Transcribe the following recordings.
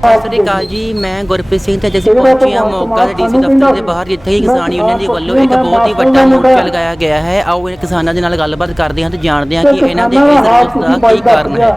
ਸਤਿ ਸ੍ਰੀ ਅਕਾਲ ਜੀ ਮੈਂ ਗੁਰਪ੍ਰੀਤ ਸਿੰਘ ਤੇ ਅੱਜ ਅਸੀਂ ਪਹੁੰਚੇ ਹਾਂ ਮੋਗਾ ਦੇ ਡੀਸੀ ਦਫ਼ਤਰ ਦੇ ਬਾਹਰ ਜਿੱਥੇ ਕਿ ਕਿਸਾਨ ਯੂਨੀਅਨ ਦੇ ਵੱਲੋਂ ਇੱਕ ਬਹੁਤ ਹੀ ਵੱਡਾ ਮੋਰਚਾ ਲਗਾਇਆ ਗਿਆ ਹੈ। ਆਓ ਇਹ ਕਿਸਾਨਾਂ ਦੇ ਨਾਲ ਗੱਲਬਾਤ ਕਰਦੇ ਹਾਂ ਤੇ ਜਾਣਦੇ ਹਾਂ ਕਿ ਇਹਨਾਂ ਦੇ ਇਸ ਰੋਸ ਦਾ ਕੀ ਕਾਰਨ ਹੈ।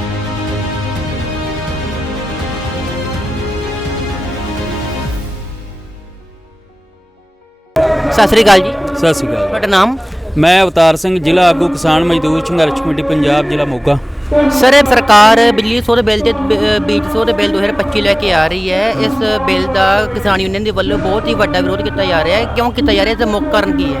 ਸਤਿ ਸ੍ਰੀ ਅਕਾਲ ਜੀ। ਸਤਿ ਸ਼੍ਰੀ ਅਕਾਲ। ਤੁਹਾਡਾ ਨਾਮ? ਮੈਂ ਅਵਤਾਰ ਸਿੰਘ ਜ਼ਿਲ੍ਹਾ ਆਗੂ ਕਿਸਾਨ ਮਜ਼ਦੂਰ ਸੰਘਰਸ਼ ਕਮੇਟੀ ਪੰਜਾਬ ਜ਼ਿਲ੍ਹਾ ਮੋਗਾ। ਸਰ, ਇਹ ਸਰਕਾਰ ਬਿਜਲੀ ਸੋਧ ਬਿੱਲ ਦੇ ਬ- ਬੀਜ ਸੋਧ ਬਿੱਲ 2025 ਲੈ ਕੇ ਆ ਰਹੀ ਹੈ। ਇਸ ਬਿੱਲ ਦਾ ਕਿਸਾਨ ਯੂਨੀਅਨ ਦੇ ਵੱਲੋਂ ਬਹੁਤ ਹੀ ਵੱਡਾ ਵਿਰੋਧ ਕੀਤਾ ਜਾ ਰਿਹਾ ਹੈ। ਕਿਉਂ ਕੀਤਾ ਜਾ ਰਿਹਾ? ਤੇ ਮੁੱਖ ਕਾਰਨ ਕੀ ਹੈ?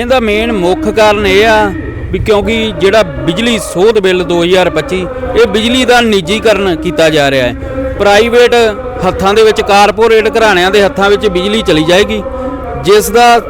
ਇਹਦਾ ਮੇਨ ਮੁੱਖ ਕਾਰਨ ਇਹ ਆ ਵੀ ਕਿਉਂਕਿ ਜਿਹੜਾ ਬਿਜਲੀ ਸੋਧ ਬਿੱਲ 2025 ਇਹ ਬਿਜਲੀ ਦਾ ਨਿੱਜੀਕਰਨ ਕੀਤਾ ਜਾ ਰਿਹਾ ਹੈ। ਪ੍ਰਾਈਵੇਟ ਹੱਥਾਂ ਦੇ ਵਿੱਚ, ਕਾਰਪੋਰੇਟ ਘਰਾਣਿਆਂ ਦੇ ਹੱਥਾਂ ਵਿੱਚ ਬਿਜਲੀ ਚਲੀ ਜਾਏਗੀ। ਜਿਸ ਦਾ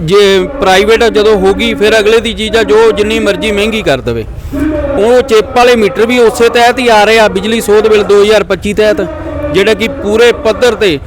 ਜੇ ਪ੍ਰਾਈਵੇਟ ਜਦੋਂ ਹੋਗੀ ਫਿਰ ਅਗਲੇ ਦੀ ਚੀਜ਼ ਆ ਜੋ ਜਿੰਨੀ ਮਰਜ਼ੀ ਮਹਿੰਗੀ ਕਰ ਦੇਵੇ। ਉਹ ਚਿੱਪ ਵਾਲੇ ਮੀਟਰ ਵੀ ਉਸੇ ਤਹਿਤ ਹੀ ਆ ਰਹੇ ਆ, ਬਿਜਲੀ ਸੋਧ ਬਿੱਲ 2025 ਤਹਿਤ, ਜਿਹੜਾ ਕਿ ਪੂਰੇ ਪੱਧਰ ਤੇ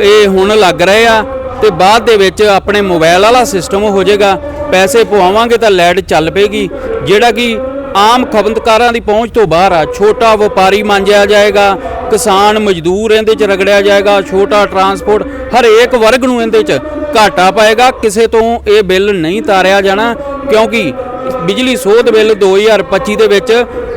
ਇਹ ਹੁਣ ਲੱਗ ਰਹੇ ਆ ਤੇ ਬਾਅਦ ਦੇ ਵਿੱਚ ਆਪਣੇ ਮੋਬਾਈਲ ਵਾਲਾ ਸਿਸਟਮ ਹੋ ਜਾਏਗਾ, ਪੈਸੇ ਪਵਾਵਾਂਗੇ ਤਾਂ ਲੈਟ ਚੱਲ ਪਏਗੀ, ਜਿਹੜਾ ਕਿ ਆਮ ਖਪਤਕਾਰਾਂ ਦੀ ਪਹੁੰਚ ਤੋਂ ਬਾਹਰ ਆ, ਛੋਟਾ ਵਪਾਰੀ ਮੰਨਿਆ ਜਾਏਗਾ, ਕਿਸਾਨ ਮਜ਼ਦੂਰ ਇਹਦੇ 'ਚ ਰਗੜਿਆ ਜਾਏਗਾ, ਛੋਟਾ ਟਰਾਂਸਪੋਰਟ, ਹਰੇਕ ਵਰਗ ਨੂੰ ਇਹਦੇ 'ਚ ਘਾਟਾ ਪਾਏਗਾ, ਕਿਸੇ ਤੋਂ ਇਹ ਬਿੱਲ ਨਹੀਂ ਤਾਰਿਆ ਜਾਣਾ, ਕਿਉਂਕਿ ਬਿਜਲੀ ਸੋਧ ਬਿੱਲ 2025 ਦੇ ਵਿੱਚ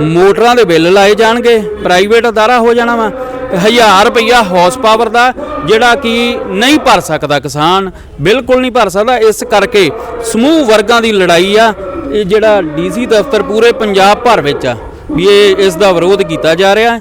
ਮੋਟਰਾਂ ਦੇ ਬਿੱਲ ਲਾਏ ਜਾਣਗੇ। ਪ੍ਰਾਈਵੇਟ ਅਦਾਰਾ ਹੋ ਜਾਣਾ ਵਾ। 1000 ਰੁਪਈਆ ਹਾਰਸ ਪਾਵਰ ਦਾ, ਜਿਹੜਾ ਕਿ ਨਹੀਂ ਭਰ ਸਕਦਾ ਕਿਸਾਨ, ਬਿਲਕੁਲ ਨਹੀਂ ਭਰ ਸਕਦਾ। ਇਸ ਕਰਕੇ ਸਮੂਹ ਵਰਗਾਂ ਦੀ ਲੜਾਈ ਆ। ਇਹ ਜਿਹੜਾ ਡੀਸੀ ਦਫ਼ਤਰ ਪੂਰੇ ਪੰਜਾਬ ਭਰ ਵਿੱਚ ਆ ਵੀ ਇਹ ਇਸ ਦਾ ਵਿਰੋਧ ਕੀਤਾ ਜਾ ਰਿਹਾ। ਹੈ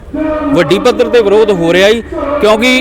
ਵੱਡੀ ਪੱਧਰ ਤੇ ਵਿਰੋਧ ਹੋ ਰਿਹਾ ਹੀ ਕਿਉਂਕਿ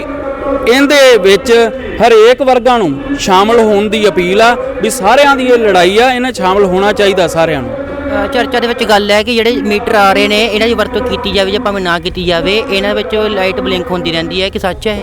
ਇਹਦੇ ਵਿੱਚ ਹਰੇਕ ਵਰਗਾਂ ਨੂੰ ਸ਼ਾਮਲ ਹੋਣ ਦੀ ਅਪੀਲ ਆ ਵੀ ਸਾਰਿਆਂ ਦੀ ਇਹ ਲੜਾਈ ਆ ਇਹਨਾਂ ਸ਼ਾਮਲ ਹੋਣਾ ਚਾਹੀਦਾ ਸਾਰਿਆਂ ਨੂੰ। ਚਰਚਾ ਦੇ ਵਿੱਚ ਗੱਲ ਹੈ ਕਿ ਜਿਹੜੇ ਮੀਟਰ ਆ ਰਹੇ ਨੇ ਇਹਨਾਂ ਦੀ ਵਰਤੋਂ ਕੀਤੀ ਜਾਵੇ ਜਾਂ ਭਾਵੇਂ ਨਾ ਕੀਤੀ ਜਾਵੇ ਇਹਨਾਂ ਵਿੱਚ ਲਾਈਟ ਬਲਿੰਕ ਹੁੰਦੀ ਰਹਿੰਦੀ ਹੈ ਕਿ ਸੱਚ ਹੈ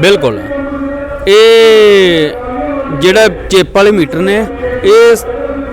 ਬਿਲਕੁਲ। ਇਹ ਜਿਹੜਾ ਚਿੱਪ ਵਾਲੇ ਮੀਟਰ ਨੇ ਇਹ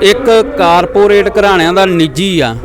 ਇੱਕ ਕਾਰਪੋਰੇਟ ਘਰਾਣਿਆਂ ਦਾ ਨਿੱਜੀ ਆ।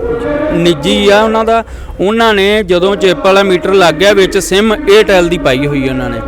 ਨਿੱਜੀ ਆ ਉਹਨਾਂ ਦਾ। ਉਹਨਾਂ ਨੇ ਜਦੋਂ ਚਿੱਪ ਵਾਲਾ ਮੀਟਰ ਲੱਗ ਗਿਆ ਵਿੱਚ ਸਿਮ ਏਅਰਟੈਲ ਦੀ ਪਾਈ ਹੋਈ ਉਹਨਾਂ ਨੇ।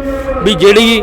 ਵੀ ਜਿਹੜੀ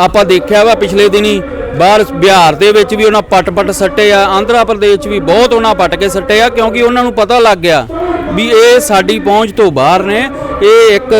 ਆਪਾਂ ਦੇਖਿਆ ਵਾ ਪਿਛਲੇ ਦਿਨੀ ਬਾਹਰ ਬਿਹਾਰ ਦੇ ਵਿੱਚ ਵੀ ਉਹਨਾਂ ਪਟ-ਪਟ ਸੱਟੇ ਆ, ਆਂਧਰਾ ਪ੍ਰਦੇਸ਼ 'ਚ ਵੀ ਬਹੁਤ ਉਹਨਾਂ ਪਟ ਕੇ ਸੱਟੇ ਆ, ਕਿਉਂਕਿ ਉਹਨਾਂ ਨੂੰ ਪਤਾ ਲੱਗ ਗਿਆ ਵੀ ਇਹ ਸਾਡੀ ਪਹੁੰਚ ਤੋਂ ਬਾਹਰ ਨੇ, ਇਹ ਇੱਕ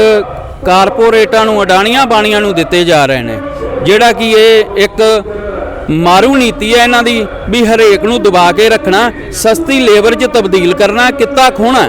ਕਾਰਪੋਰੇਟਾਂ ਨੂੰ ਅਡਾਣੀਆਂ ਬਾਣੀਆਂ ਨੂੰ ਦਿੱਤੇ ਜਾ ਰਹੇ ਨੇ, ਜਿਹੜਾ ਕਿ ਇਹ ਇੱਕ ਮਾਰੂ ਨੀਤੀ ਹੈ ਇਹਨਾਂ ਦੀ ਵੀ ਹਰੇਕ ਨੂੰ ਦਬਾ ਕੇ ਰੱਖਣਾ, ਸਸਤੀ ਲੇਬਰ 'ਚ ਤਬਦੀਲ ਕਰਨਾ, ਕਿੱਤਾ ਖੋਣਾ।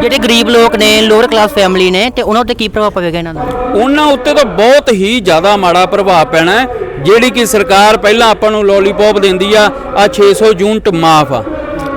ਜਿਹੜੇ ਗਰੀਬ ਲੋਕ ਨੇ ਲੋਅਰ ਕਲਾਸ ਫੈਮਿਲੀ ਨੇ, ਤੇ ਉਹਨਾਂ ਉੱਤੇ ਕੀ ਪ੍ਰਭਾਵ ਪਵੇਗਾ ਇਹਨਾਂ ਦਾ? ਉਹਨਾਂ ਉੱਤੇ ਤਾਂ ਬਹੁਤ ਹੀ ਜ਼ਿਆਦਾ ਮਾੜਾ ਪ੍ਰਭਾਵ ਪੈਣਾ ਹੈ, ਜਿਹੜੀ ਕਿ ਸਰਕਾਰ ਪਹਿਲਾਂ ਆਪਾਂ ਨੂੰ ਲੋਲੀਪੌਪ ਦਿੰਦੀ ਆ ਆ 600 ਯੂਨਿਟ ਮਾਫ ਆ।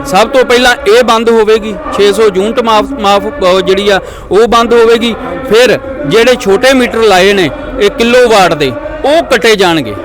ਸਭ ਤੋਂ ਪਹਿਲਾਂ ਇਹ ਬੰਦ ਹੋਵੇਗੀ 600 ਯੂਨਿਟ ਮਾਫ ਮਾਫ ਜਿਹੜੀ ਆ, ਉਹ ਬੰਦ ਹੋਵੇਗੀ। ਫਿਰ ਜਿਹੜੇ ਛੋਟੇ ਮੀਟਰ ਲਾਏ ਨੇ, ਇਹ ਕਿਲੋਵਾਟ ਦੇ, ਉਹ ਕੱਟੇ ਜਾਣਗੇ।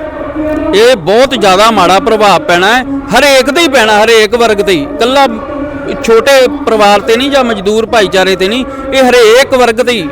ਇਹ ਬਹੁਤ ਜ਼ਿਆਦਾ ਮਾੜਾ ਪ੍ਰਭਾਵ ਪੈਣਾ ਹੈ, ਹਰੇਕ ਤੇ ਹੀ ਪੈਣਾ, ਹਰੇਕ ਵਰਗ ਤੇ ਹੀ। ਕੱਲਾ ਛੋਟੇ ਪਰਿਵਾਰ ਤੇ ਨਹੀਂ ਜਾਂ ਮਜ਼ਦੂਰ ਭਾਈਚਾਰੇ ਤੇ ਨਹੀਂ ਇਹ ਹਰੇਕ ਵਰਗ ਤੇ ਹੀ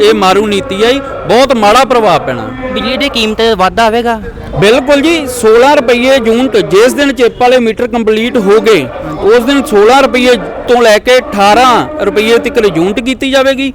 ਇਹ ਮਾਰੂ ਨੀਤੀ ਹੈ ਬਹੁਤ ਮਾੜਾ ਪ੍ਰਭਾਵ ਪੈਣਾ। ਬਿਜਲੀ ਦੀ ਕੀਮਤ ਵਾਧਾ ਆਵੇਗਾ? ਬਿਲਕੁਲ ਜੀ 16 ਰੁਪਏ ਯੂਨਿਟ ਜਿਸ ਦਿਨ ਚਿੱਪ ਵਾਲੇ ਮੀਟਰ ਕੰਪਲੀਟ ਹੋ ਗਏ ਉਸ ਦਿਨ 16 ਰੁਪਏ ਤੋਂ ਲੈ ਕੇ 18 ਰੁਪਏ ਤੱਕ ਯੂਨਿਟ ਕੀਤੀ ਜਾਵੇਗੀ।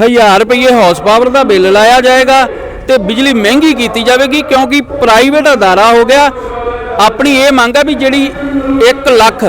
1000 ਰੁਪਏ ਹਾਰਸ ਪਾਵਰ ਦਾ ਬਿੱਲ ਲਾਇਆ ਜਾਏਗਾ ਤੇ ਬਿਜਲੀ ਮਹਿੰਗੀ ਕੀਤੀ ਜਾਵੇਗੀ ਕਿਉਂਕਿ ਪ੍ਰਾਈਵੇਟ ਅਦਾਰਾ ਹੋ ਗਿਆ। ਆਪਣੀ ਇਹ ਮੰਗ ਆ ਵੀ ਜਿਹੜੀ 1 ਲੱਖ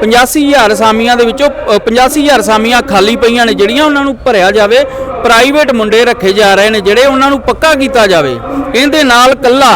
85000 ਅਸਾਮੀਆਂ ਦੇ ਵਿੱਚੋਂ ਅ, 85000 ਅਸਾਮੀਆਂ ਖਾਲੀ ਪਈਆਂ ਨੇ ਜਿਹੜੀਆਂ ਉਹਨਾਂ ਨੂੰ ਭਰਿਆ ਜਾਵੇ ਪ੍ਰਾਈਵੇਟ ਮੁੰਡੇ ਰੱਖੇ ਜਾ ਰਹੇ ਨੇ ਜਿਹੜੇ ਉਹਨਾਂ ਨੂੰ ਪੱਕਾ ਕੀਤਾ ਜਾਵੇ। ਇਹਦੇ ਨਾਲ ਕੱਲਾ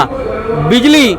ਬਿਜਲੀ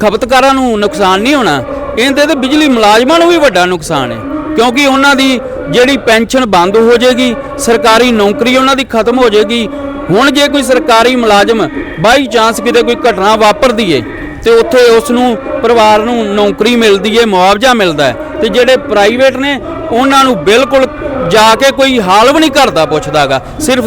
ਖਪਤਕਾਰਾਂ ਨੂੰ ਨੁਕਸਾਨ ਨਹੀਂ ਹੋਣਾ ਇਹਦੇ ਤੇ ਬਿਜਲੀ ਮੁਲਾਜ਼ਮਾਂ ਨੂੰ ਵੀ ਵੱਡਾ ਨੁਕਸਾਨ ਹੈ ਕਿਉਂਕਿ ਉਹਨਾਂ ਦੀ ਜਿਹੜੀ ਪੈਨਸ਼ਨ ਬੰਦ ਹੋ ਜਾਏਗੀ ਸਰਕਾਰੀ ਨੌਕਰੀ ਉਹਨਾਂ ਦੀ ਖਤਮ ਹੋ ਜਾਏਗੀ ਹੁਣ ਜੇ ਕੋਈ ਸਰਕਾਰੀ ਮੁਲਾਜ਼ਮ ਬਾਈ ਚਾਂਸ ਕਿਤੇ ਕੋਈ ਘਟਨਾ ਵਾਪਰਦੀ ਏ ਤੇ ਉੱਥੇ ਉਸ ਨੂੰ ਪਰਿਵਾਰ ਨੂੰ ਨੌਕਰੀ ਮਿਲਦੀ ਏ, ਮੁਆਵਜ਼ਾ ਮਿਲਦਾ ਹੈ ਤੇ ਜਿਹੜੇ ਪ੍ਰਾਈਵੇਟ ਨੇ, ਉਹਨਾਂ ਨੂੰ ਬਿਲਕੁਲ ਜਾ ਕੇ ਕੋਈ ਹਾਲ ਵੀ ਨਹੀਂ ਕਰਦਾ ਪੁੱਛਦਾਗਾ। ਸਿਰਫ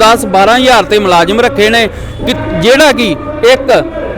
10 12000 ਤੇ ਮੁਲਾਜ਼ਮ ਰੱਖੇ ਨੇ ਕਿ ਜਿਹੜਾ ਕਿ ਇੱਕ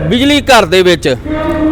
ਬਿਜਲੀ ਘਰ ਦੇ ਵਿੱਚ,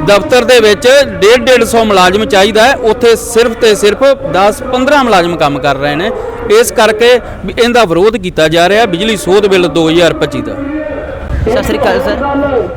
ਦਫ਼ਤਰ ਦੇ ਵਿੱਚ 1.5 150 ਮੁਲਾਜ਼ਮ ਚਾਹੀਦਾ ਹੈ ਉੱਥੇ ਸਿਰਫ ਤੇ ਸਿਰਫ 10 15 ਮੁਲਾਜ਼ਮ ਕੰਮ ਕਰ ਰਹੇ ਨੇ। ਇਸ ਕਰਕੇ ਇਹਦਾ ਵਿਰੋਧ ਕੀਤਾ ਜਾ ਰਿਹਾ, ਬਿਜਲੀ ਸੋਧ ਬਿੱਲ 2025 ਦਾ। ਸਤਿ ਸ੍ਰੀ ਅਕਾਲ ਸਰ।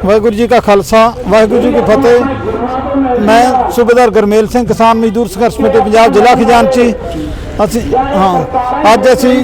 ਵਾਹਿਗੁਰੂ ਜੀ ਕਾ ਖਾਲਸਾ, ਵਾਹਿਗੁਰੂ ਜੀ ਕੀ ਫਤਿਹ। ਮੈਂ ਸੂਬੇਦਾਰ ਗਰਮੇਲ ਸਿੰਘ ਕਿਸਾਨ ਮਜ਼ਦੂਰ ਸੰਘਰਸ਼ ਕਮੇਟੀ, ਪੰਜਾਬ ਜ਼ਿਲ੍ਹਾ ਖਜ਼ਾਨਚੀ। ਅਸੀਂ ਹਾਂ, ਅੱਜ ਅਸੀਂ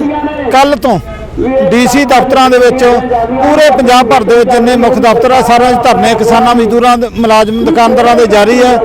ਕੱਲ ਤੋਂ ਡੀਸੀ ਦਫ਼ਤਰਾਂ ਦੇ ਵਿੱਚ ਪੂਰੇ ਪੰਜਾਬ ਭਰ ਦੇ ਵਿੱਚ ਜਿੰਨੇ ਮੁੱਖ ਦਫ਼ਤਰ ਆ, ਸਾਰਿਆਂ 'ਚ ਧਰਨੇ ਕਿਸਾਨਾਂ ਮਜ਼ਦੂਰਾਂ ਦੇ, ਮੁਲਾਜ਼ਮ ਦੁਕਾਨਦਾਰਾਂ ਦੇ ਜਾਰੀ ਹੈ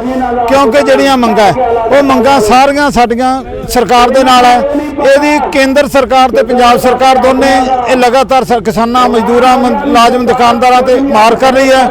ਕਿਉਂਕਿ ਜਿਹੜੀਆਂ ਮੰਗਾਂ ਉਹ ਮੰਗਾਂ ਸਾਰੀਆਂ ਸਾਡੀਆਂ ਸਰਕਾਰ ਦੇ ਨਾਲ ਹੈ ਇਹਦੀ ਕੇਂਦਰ ਸਰਕਾਰ ਤੇ ਪੰਜਾਬ ਸਰਕਾਰ ਦੋਨੇ, ਇਹ ਲਗਾਤਾਰ ਸਰ- ਕਿਸਾਨਾਂ, ਮਜ਼ਦੂਰਾਂ ਮੁਲਾਜ਼ਮ ਦੁਕਾਨਦਾਰਾਂ ਤੇ ਮਾਰ ਕਰ ਰਹੀ ਹੈ।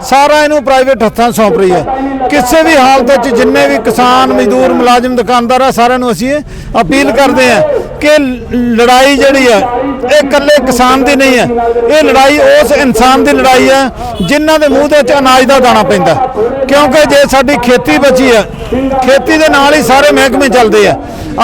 ਸਾਰਾ ਇਹਨੂੰ ਪ੍ਰਾਈਵੇਟ ਹੱਥਾਂ 'ਚ ਸੌਂਪ ਰਹੀ ਹੈ। ਕਿਸੇ ਵੀ ਹਾਲਤ ਵਿੱਚ ਜਿੰਨੇ ਵੀ ਕਿਸਾਨ, ਮਜ਼ਦੂਰ, ਮੁਲਾਜ਼ਮ, ਦੁਕਾਨਦਾਰ ਆ, ਸਾਰਿਆਂ ਨੂੰ ਅਸੀਂ ਇਹ ਅਪੀਲ ਕਰਦੇ ਹਾਂ ਕਿ ਲੜਾਈ ਜਿਹੜੀ ਹੈ ਇਹ ਇਕੱਲੇ ਕਿਸਾਨ ਦੀ ਨਹੀਂ ਹੈ। ਇਹ ਲੜਾਈ ਉਸ ਇਨਸਾਨ ਦੀ ਲੜਾਈ ਹੈ, ਜਿਨ੍ਹਾਂ ਦੇ ਮੂੰਹ ਦੇ ਵਿੱਚ ਅਨਾਜ ਦਾ ਦਾਣਾ ਪੈਂਦਾ। ਕਿਉਂਕਿ ਜੇ ਸਾਡੀ ਖੇਤੀ ਬਚੀ ਹੈ, ਖੇਤੀ ਦੇ ਨਾਲ ਹੀ ਸਾਰੇ ਮਹਿਕਮੇ ਚੱਲਦੇ ਆ।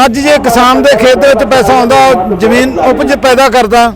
ਅੱਜ ਜੇ ਕਿਸਾਨ ਦੇ ਖੇਤ ਦੇ ਵਿੱਚ ਪੈਸਾ ਆਉਂਦਾ ਜ਼ਮੀਨ ਉਪਜ ਪੈਦਾ ਕਰਦਾ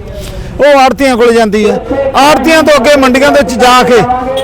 ਉਹ ਆੜਤੀਆਂ ਕੋਲ ਜਾਂਦੀ ਹੈ ਆੜਤੀਆਂ ਤੋਂ ਅੱਗੇ ਮੰਡੀਆਂ ਦੇ ਵਿੱਚ ਜਾ ਕੇ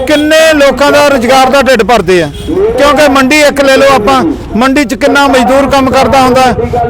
ਕਿੰਨੇ ਲੋਕਾਂ ਦਾ ਰੁਜ਼ਗਾਰ ਦਾ ਢਿੱਡ ਭਰਦੇ ਆ। ਕਿਉਂਕਿ ਮੰਡੀ ਇੱਕ ਲੈ ਲਓ ਆਪਾਂ, ਮੰਡੀ 'ਚ ਕਿੰਨਾ ਮਜ਼ਦੂਰ ਕੰਮ ਕਰਦਾ ਹੁੰਦਾ।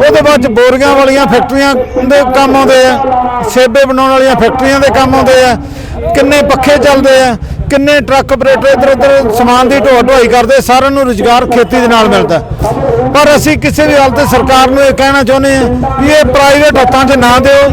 ਉਹਦੇ ਬਾਅਦ 'ਚ ਬੋਰੀਆਂ ਵਾਲੀਆਂ ਫੈਕਟਰੀਆਂ ਦੇ ਕੰਮ ਆਉਂਦੇ ਆ, ਸੇਬੇ ਬਣਾਉਣ ਵਾਲੀਆਂ ਫੈਕਟਰੀਆਂ ਦੇ ਕੰਮ ਆਉਂਦੇ ਆ। ਕਿੰਨੇ ਪੱਖੇ ਚੱਲਦੇ ਆ। ਕਿੰਨੇ ਟਰੱਕ ਆਪਰੇਟਰ ਇੱਧਰ ਉੱਧਰ ਸਮਾਨ ਦੀ ਢੋਆ ਢੋਆਈ ਕਰਦੇ, ਸਾਰਿਆਂ ਨੂੰ ਰੁਜ਼ਗਾਰ ਖੇਤੀ ਦੇ ਨਾਲ ਮਿਲਦਾ ਪਰ ਅਸੀਂ ਕਿਸੇ ਵੀ ਹਾਲਤ ਤੇ ਸਰਕਾਰ ਨੂੰ ਇਹ ਕਹਿਣਾ ਚਾਹੁੰਦੇ ਹਾਂ ਵੀ ਇਹ ਪ੍ਰਾਈਵੇਟ ਹੱਥਾਂ 'ਚ ਨਾ ਦਿਓ।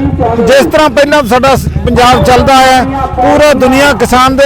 ਜਿਸ ਤਰ੍ਹਾਂ ਪਹਿਲਾਂ ਸਾਡਾ ਪੰਜਾਬ ਚੱਲਦਾ ਆਇਆ ਪੂਰਾ ਦੁਨੀਆ ਕਿਸਾਨ ਦੇ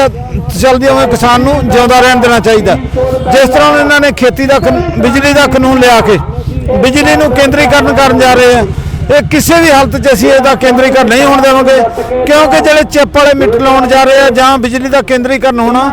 ਚੱਲਦੀ ਹੋਵੇ ਕਿਸਾਨ ਨੂੰ ਜਿਉਂਦਾ ਰਹਿਣ ਦੇਣਾ ਚਾਹੀਦਾ ਜਿਸ ਤਰ੍ਹਾਂ ਹੁਣ ਇਹਨਾਂ ਨੇ ਖੇਤੀ ਦਾ ਕਾਨੂੰਨ- ਬਿਜਲੀ ਦਾ ਕਾਨੂੰਨ ਲਿਆ ਕੇ, ਬਿਜਲੀ ਨੂੰ ਕੇਂਦਰੀਕਰਨ ਕਰਨ ਜਾ ਰਹੇ ਆ ਇਹ ਕਿਸੇ ਵੀ ਹਾਲਤ 'ਚ ਅਸੀਂ ਇਹਦਾ ਕੇਂਦਰੀਕਰਨ ਨਹੀਂ ਹੋਣ ਦੇਵਾਂਗੇ। ਕਿਉਂਕਿ ਜਿਹੜੇ ਚਿੱਪ ਵਾਲੇ ਮੀਟਰ ਲਾਉਣ ਜਾ ਰਹੇ ਆ ਜਾਂ ਬਿਜਲੀ ਦਾ ਕੇਂਦਰੀਕਰਨ ਹੋਣਾ,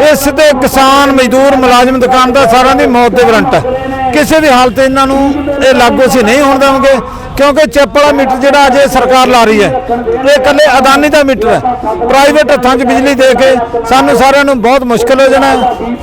ਇਹ ਸਿੱਧੇ ਕਿਸਾਨ ਮਜ਼ਦੂਰ ਮੁਲਾਜ਼ਮ ਦੁਕਾਨਦਾਰ ਸਾਰਿਆਂ ਦੀ ਮੌਤ ਦੇ ਵਾਰੰਟ ਹੈ ਕਿਸੇ ਵੀ ਹਾਲਤ ਇਹਨਾਂ ਨੂੰ ਇਹ ਲਾਗੂ ਅਸੀਂ ਨਹੀਂ ਹੋਣ ਦੇਵਾਂਗੇ। ਕਿਉਂਕਿ ਚਿੱਪ ਵਾਲਾ ਮੀਟਰ ਜਿਹੜਾ ਅਜੇ ਸਰਕਾਰ ਲਾ ਰਹੀ ਹੈ, ਇਹ ਇਕੱਲੇ ਅਦਾਨੀ ਦਾ ਮੀਟਰ ਹੈ। ਪ੍ਰਾਈਵੇਟ ਹੱਥਾਂ 'ਚ ਬਿਜਲੀ ਦੇ ਕੇ ਸਾਨੂੰ ਸਾਰਿਆਂ ਨੂੰ ਬਹੁਤ ਮੁਸ਼ਕਲ ਹੋ ਜਾਣਾ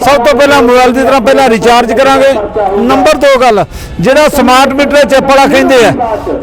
ਸਭ ਤੋਂ ਪਹਿਲਾਂ ਮੋਬਾਈਲ ਦੀ ਤਰ੍ਹਾਂ ਪਹਿਲਾਂ ਰਿਚਾਰਜ ਕਰਾਂਗੇ। ਨੰਬਰ 2 ਗੱਲ, ਜਿਹੜਾ ਸਮਾਰਟ ਮੀਟਰ ਹੈ, ਚਿੱਪ ਵਾਲਾ ਕਹਿੰਦੇ ਆ,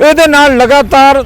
ਇਹਦੇ ਨਾਲ ਲਗਾਤਾਰ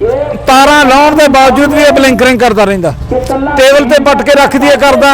ਤਾਰਾਂ ਲਾਉਣ ਦੇ ਬਾਵਜੂਦ ਵੀ ਇਹ ਬਲਿੰਕਰਿੰਗ ਕਰਦਾ ਰਹਿੰਦਾ। ਟੇਬਲ ਤੇ ਪੱਟ ਕੇ ਰੱਖਦੀ ਹੈ ਕਰਦਾ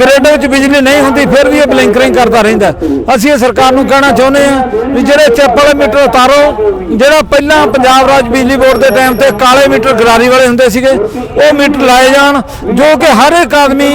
ਗ੍ਰਿਡ ਵਿੱਚ ਬਿਜਲੀ ਨਹੀਂ ਹੁੰਦੀ, ਫਿਰ ਵੀ ਇਹ ਬਲਿੰਕਰਿੰਗ ਕਰਦਾ ਰਹਿੰਦਾ। ਅਸੀਂ ਇਹ ਸਰਕਾਰ ਨੂੰ ਕਹਿਣਾ ਚਾਹੁੰਦੇ ਹਾਂ ਵੀ ਜਿਹੜੇ ਚਿੱਪ ਵਾਲੇ ਮੀਟਰ ਉਤਾਰੋ ਜਿਹੜਾ ਪਹਿਲਾਂ ਪੰਜਾਬ ਰਾਜ ਬਿਜਲੀ ਬੋਰਡ ਦੇ ਟਾਈਮ ਤੇ ਕਾਲੇ ਮੀਟਰ ਗਰਾਰੀ ਵਾਲੇ ਹੁੰਦੇ ਸੀਗੇ, ਉਹ ਮੀਟਰ ਲਾਏ ਜਾਣ, ਜੋ ਕਿ ਹਰ ਇੱਕ ਆਦਮੀ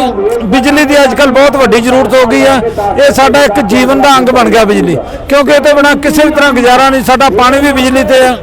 ਬਿਜਲੀ ਦੀ ਅੱਜਕੱਲ ਬਹੁਤ ਵੱਡੀ ਜ਼ਰੂਰਤ ਹੋ ਗਈ ਹੈ ਇਹ ਸਾਡਾ ਇੱਕ ਜੀਵਨ ਦਾ ਅੰਗ ਬਣ ਗਿਆ ਬਿਜਲੀ, ਕਿਉਂਕਿ ਇਹ ਤੋਂ ਬਿਨਾ ਕਿਸੇ ਵੀ ਤਰ੍ਹਾਂ ਗੁਜ਼ਾਰਾ ਨਹੀਂ, ਸਾਡਾ ਪਾਣੀ ਵੀ ਬਿਜਲੀ ਤੇ ਹੈ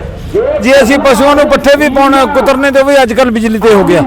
ਜੇ ਅਸੀਂ ਪਸ਼ੂਆਂ ਨੂੰ ਪੱਠੇ ਵੀ ਪਾਉਣਾ, ਕੁਤਰਨੇ ਤੇ ਉਹ ਵੀ ਅੱਜਕੱਲ ਬਿਜਲੀ ਤੇ ਹੋ ਗਿਆ।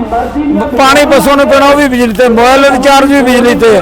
ਪਾਣੀ ਪਸ਼ੂਆਂ ਨੂੰ ਪੀਣਾ ਉਹ ਵੀ ਬਿਜਲੀ ਤੇ, ਮੋਬਾਈਲ ਰਿਚਾਰਜ ਵੀ ਬਿਜਲੀ ਤੇ।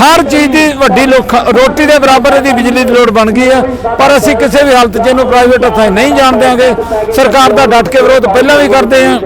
ਹਰ ਚੀਜ਼ ਦੀ ਵੱਡੀ ਲੋਕ, ਰੋਟੀ ਦੇ ਬਰਾਬਰ ਇਹਦੀ ਬਿਜਲੀ ਦੀ ਲੋੜ ਬਣ ਗਈ ਹੈ। ਪਰ ਅਸੀਂ ਕਿਸੇ ਵੀ ਹਾਲਤ 'ਚ ਇਹਨੂੰ ਪ੍ਰਾਈਵੇਟ ਹੱਥਾਂ ਨਹੀਂ ਜਾਣ ਦਿਆਂਗੇ। ਸਰਕਾਰ ਦਾ ਡਟ ਕੇ ਵਿਰੋਧ ਪਹਿਲਾਂ ਵੀ ਕਰਦੇ ਹਾਂ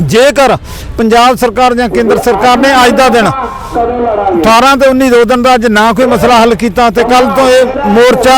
ਜੇਕਰ ਪੰਜਾਬ ਸਰਕਾਰ ਜਾਂ ਕੇਂਦਰ ਸਰਕਾਰ ਨੇ ਅੱਜ ਦਾ ਦਿਨ 18 ਤੇ 19 ਦੋ ਦਿਨ ਦਾ ਅੱਜ ਨਾ ਕੋਈ ਮਸਲਾ ਹੱਲ ਕੀਤਾ ਤੇ ਕੱਲ ਤੋਂ ਇਹ ਮੋਰਚਾ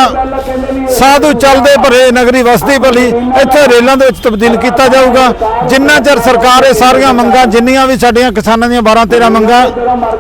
ਸਾਧੂ ਚੱਲਦੇ ਭਰੇ ਨਗਰੀ ਵਸਦੀ ਭਲੀ ਇੱਥੇ ਰੇਲਾਂ ਦੇ ਵਿੱਚ ਤਬਦੀਲ ਕੀਤਾ ਜਾਊਗਾ। ਜਿੰਨਾ ਚਿਰ ਸਰਕਾਰ ਇਹ ਸਾਰੀਆਂ ਮੰਗਾਂ, ਜਿੰਨੀਆਂ ਵੀ ਸਾਡੀਆਂ ਕਿਸਾਨਾਂ ਦੀਆਂ 12 13 ਮੰਗਾਂ,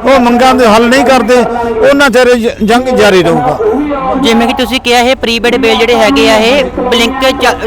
ਉਹ ਮੰਗਾਂ ਦੇ ਹੱਲ ਨਹੀਂ ਕਰਦੇ, ਉਹਨਾਂ ਚਿਰ ਇਹ ਜੰਗ ਜਾਰੀ ਰਹੂਗਾ। ਜਿਵੇਂ ਕਿ ਤੁਸੀਂ ਕਿਹਾ ਇਹ ਪ੍ਰੀਪੇਡ ਬਿੱਲ ਜਿਹੜੇ ਹੈਗੇ ਆ ਇਹ ਬਲਿੰਕ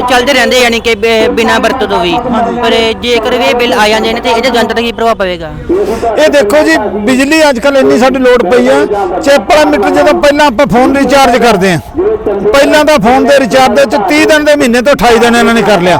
ਚੱਲਦੇ ਰਹਿੰਦੇ ਯਾਨੀ ਕਿ ਬਿਨਾਂ ਵਰਤੋਂ ਤੋਂ ਵੀ। ਪਰ ਜੇਕਰ ਵੀ ਇਹ ਬਿੱਲ ਆ ਜਾਂਦੇ ਨੇ ਤੇ ਇਹਦੇ ਜਨਤਾ ਤੇ ਕੀ ਪ੍ਰਭਾਵ ਪਵੇਗਾ? ਇਹ ਦੇਖੋ ਜੀ ਬਿਜਲੀ ਅੱਜ ਕੱਲ ਇੰਨੀ ਸਾਡੀ ਲੋਡ ਪਈ ਆ। ਚਿੱਪ ਵਾਲਾ ਮੀਟਰ ਜਦੋਂ ਪਹਿਲਾਂ ਆਪਾਂ ਫੋਨ ਰਿਚਾਰਜ ਕਰਦੇ ਆ। ਪਹਿਲਾਂ ਤਾਂ ਫੋਨ ਦੇ ਰਿਚਾਰਜ ਦੇ ਵਿੱਚ 30 ਦਿਨ ਦੇ ਮਹੀਨੇ ਤੋਂ 28 ਦਿਨ ਇਹਨਾਂ ਨੇ ਕਰ ਲਿਆ।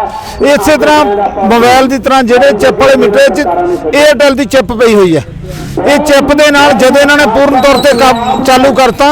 ਇਸੇ ਤਰ੍ਹਾਂ ਮੋਬਾਈਲ ਦੀ ਤਰ੍ਹਾਂ ਜਿਹੜੇ ਚਿੱਪ ਵਾਲੇ ਮੀਟਰ 'ਚ 에ਅਰਟੈਲ ਦੀ ਚਿੱਪ ਪਈ ਹੋਈ ਆ। ਇਹ ਚਿੱਪ ਦੇ ਨਾਲ ਜਦੋਂ ਇਹਨਾਂ ਨੇ ਪੂਰਨ ਤੌਰ ਤੇ ਕੰਮ ਚਾਲੂ ਕਰਤਾ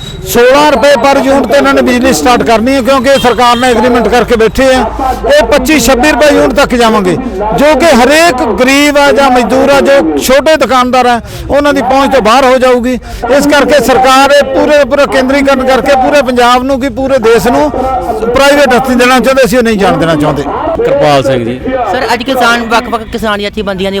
16 ਰੁਪਏ ਪਰ ਯੂਨਿਟ ਤੇ ਇਹਨਾਂ ਨੇ ਬਿਜਲੀ ਸਟਾਰਟ ਕਰਨੀ ਹੈ, ਕਿਉਂਕਿ ਸਰਕਾਰ ਨੇ ਐਗਰੀਮੈਂਟ ਕਰਕੇ ਬੈਠੇ ਆ। ਇਹ 25 26 ਰੁਪਏ ਯੂਨਿਟ ਤੱਕ ਜਾਵਾਂਗੇ, ਜੋ ਕਿ ਹਰੇਕ ਗਰੀਬ ਆ ਜਾਂ ਮਜ਼ਦੂਰ ਆ, ਜੋ ਛੋਟੇ ਦੁਕਾਨਦਾਰ ਆ, ਉਹਨਾਂ ਦੀ ਪਹੁੰਚ ਤੋਂ ਬਾਹਰ ਹੋ ਜਾਊਗੀ। ਇਸ ਕਰਕੇ ਸਰਕਾਰ ਇਹ ਪੂਰੇ ਪੂਰਾ ਕੇਂਦਰੀਕਰਨ ਕਰਕੇ ਪੂਰੇ ਪੰਜਾਬ ਨੂੰ, ਕਿ ਪੂਰੇ ਦੇਸ਼ ਨੂੰ ਪ੍ਰਾਈਵੇਟ ਹੱਥ ਦੇਣਾ ਚਾਹੁੰਦੇ ਸੀ, ਉਹ ਨਹੀਂ ਜਾਣ ਦੇਣਾ ਚਾਹੁੰਦੇ। ਕਿਰਪਾਲ ਸਿੰਘ ਜੀ। ਸਰ ਅੱਜ ਕਿਸਾਨ ਵੱਖ-ਵੱਖ ਕਿਸਾਨ ਜਥੇਬੰਦੀਆਂ ਦੇ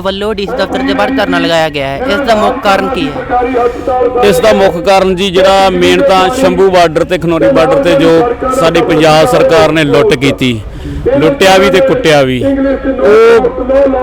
ਵੱਲੋਂ ਡੀਸੀ ਦਫ਼ਤਰ ਦੇ ਬਾਹਰ ਧਰਨਾ ਲਗਾਇਆ ਗਿਆ ਹੈ। ਇਸ ਦਾ ਮੁੱਖ ਕਾਰਨ ਕੀ ਹੈ? ਇਸ ਦਾ ਮੁੱਖ ਕਾਰਨ ਜੀ ਜਿਹੜਾ ਮੇਨ ਤਾਂ ਸ਼ੰਭੂ ਬਾਰਡਰ ਤੇ ਖਨੌਰੀ ਬਾਰਡਰ ਤੇ ਜੋ ਸਾਡੀ ਪੰਜਾਬ ਸਰਕਾਰ ਨੇ ਲੁੱਟ ਕੀਤੀ। ਲੁੱਟਿਆ ਵੀ ਤੇ ਕੁੱਟਿਆ ਵੀ। ਉਹ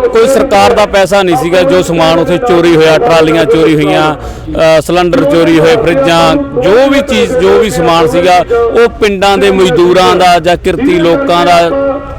ਕੋਈ ਸਰਕਾਰ ਦਾ ਪੈਸਾ ਨਹੀਂ ਸੀਗਾ, ਜੋ ਸਮਾਨ ਉਥੇ ਚੋਰੀ ਹੋਇਆ, ਟਰਾਲੀਆਂ ਚੋਰੀ ਹੋਈਆਂ ਸਿਲੰਡਰ ਚੋਰੀ ਹੋਏ, ਫਰਿੱਜਾਂ, ਜੋ ਵੀ ਚੀਜ਼, ਜੋ ਵੀ ਸਮਾਨ ਸੀਗਾ, ਉਹ ਪਿੰਡਾਂ ਦੇ ਮਜ਼ਦੂਰਾਂ ਦਾ ਜਾਂ ਕਿਰਤੀ ਲੋਕਾਂ ਦਾ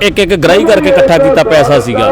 ਇੱਕ ਇੱਕ ਗ੍ਰਾਈ ਕਰਕੇ ਇਕੱਠਾ ਕੀਤਾ ਪੈਸਾ ਸੀਗਾ।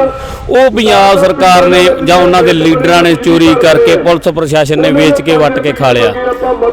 ਉਹ ਪੰਜਾਬ ਸਰਕਾਰ ਨੇ ਜਾਂ ਉਹਨਾਂ ਦੇ ਲੀਡਰਾਂ ਨੇ ਚੋਰੀ ਕਰਕੇ ਪੁਲਿਸ ਪ੍ਰਸ਼ਾਸਨ ਨੇ ਵੇਚ ਕੇ, ਵੱਟ ਕੇ ਖਾ ਲਿਆ।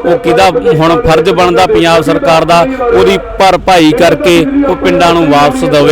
ਉਹ ਕਿਹਦਾ ਹੁਣ ਫਰਜ਼ ਬਣਦਾ, ਪੰਜਾਬ ਸਰਕਾਰ ਦਾ, ਉਹਦੀ ਭਰਪਾਈ ਕਰਕੇ ਉਹ ਪਿੰਡਾਂ ਨੂੰ ਵਾਪਸ ਦਵੇ।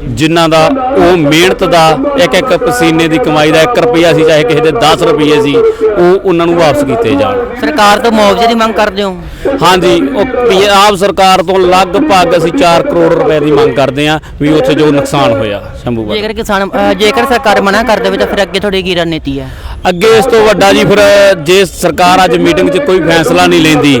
ਜਿਨ੍ਹਾਂ ਦਾ ਉਹ ਮਿਹਨਤ ਦਾ ਇੱਕ ਇੱਕ ਪਸੀਨੇ ਦੀ ਕਮਾਈ ਦਾ 1 ਰੁਪਿਆ ਸੀ ਚਾਹੇ ਕਿਸੇ ਦੇ 10 ਰੁਪਏ ਸੀ ਉਹ ਉਹਨਾਂ ਨੂੰ ਵਾਪਸ ਕੀਤੇ ਜਾਣ। ਸਰਕਾਰ ਤੋਂ ਮੁਆਵਜ਼ੇ ਦੀ ਮੰਗ ਕਰਦੇ ਹੋ? ਹਾਂਜੀ ਉਹ ਪੰਜਾਬ ਸਰਕਾਰ ਤੋਂ ਲਗਭਗ ਅਸੀਂ 4 ਕਰੋੜ ਰੁਪਏ ਦੀ ਮੰਗ ਕਰਦੇ ਹਾਂ ਵੀ ਉੱਥੇ ਜੋ ਨੁਕਸਾਨ ਹੋਇਆ ਸ਼ੰਭੂ ਜੇਕਰ ਕਿਸਾਨ ਜੇਕਰ ਸਰਕਾਰ ਮਨਾ ਕਰ ਦੇਵੇ ਤਾਂ ਫਿਰ ਅੱਗੇ ਤੁਹਾਡੀ ਕੀ ਰਣਨੀਤੀ ਹੈ? ਅੱਗੇ ਇਸ ਤੋਂ ਵੱਡਾ ਜੀ ਫਿਰ ਜੇ ਸਰਕਾਰ ਅੱਜ ਮੀਟਿੰਗ 'ਚ ਕੋਈ ਫੈਸਲਾ ਨਹੀਂ ਲੈਂਦੀ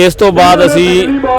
ਇਸ ਤੋਂ ਬਾਅਦ ਅਸੀਂ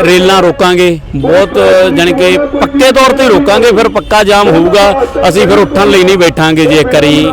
ਰੇਲਾਂ ਰੋਕਾਂਗੇ ਬਹੁਤ ਜਾਣੀ ਕਿ ਪੱਕੇ ਤੌਰ ਤੇ ਰੋਕਾਂਗੇ ਫਿਰ ਪੱਕਾ ਜਾਮ ਹੋਊਗਾ ਅਸੀਂ ਫਿਰ ਉੱਠਣ ਲਈ ਨਹੀਂ ਬੈਠਾਂਗੇ ਜੇ ਇੱਕ ਵਾਰੀ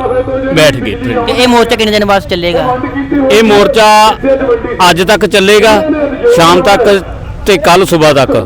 ਬੈਠ ਗਏ। ਤੇ ਇਹ ਮੋਰਚਾ ਕਿੰਨੇ ਦਿਨ ਬਾਅਦ ਚੱਲੇਗਾ ਇਹ ਮੋਰਚਾ ਅੱਜ ਤੱਕ ਚੱਲੇਗਾ ਸ਼ਾਮ ਤੱਕ ਤੇ ਕੱਲ ਸਵੇਰ ਤੱਕ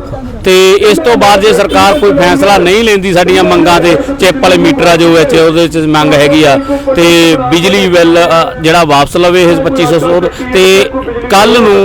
ਤੇ ਇਸ ਤੋਂ ਬਾਅਦ ਜੇ ਸਰਕਾਰ ਕੋਈ ਫੈਸਲਾ ਨਹੀਂ ਲੈਂਦੀ ਸਾਡੀਆਂ ਮੰਗਾਂ ਤੇ ਚਿੱਪ ਵਾਲੇ ਮੀਟਰ ਆ ਜੋ ਵਿੱਚ ਉਹਦੇ ਚ ਮੰਗ ਹੈਗੀ ਆ ਤੇ ਬਿਜਲੀ ਬਿੱਲ ਜਿਹੜਾ ਵਾਪਸ ਲਵੇ ਇਹ 2500 ਸੌ ਤੇ ਕੱਲ ਨੂੰ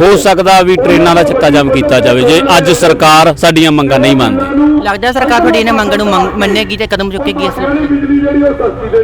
ਹੋ ਸਕਦਾ ਵੀ ਟ੍ਰੇਨਾਂ ਦਾ ਚੱਕਾ ਜਾਮ ਕੀਤਾ ਜਾਵੇ ਜੇ ਅੱਜ ਸਰਕਾਰ ਸਾਡੀਆਂ ਮੰਗਾਂ ਨਹੀਂ ਮੰਨਦੀ। ਲੱਗਦਾ ਸਰਕਾਰ ਤੁਹਾਡੀ ਇਹਨਾਂ ਮੰਗਾਂ ਨੂੰ ਮੰਨੇਗੀ ਤੇ ਕਦਮ ਚੁੱਕੇਗੀ ਇਸ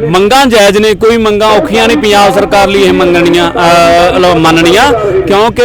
ਮੰਗਾਂ ਜਾਇਜ਼ ਨੇ ਕੋਈ ਮੰਗਾਂ ਔਖੀਆਂ ਨਹੀਂ ਪੰਜਾਬ ਸਰਕਾਰ ਲਈ ਇਹ ਮੰਗਣੀਆਂ ਮੰਨਣੀਆਂ ਕਿਉਂਕਿ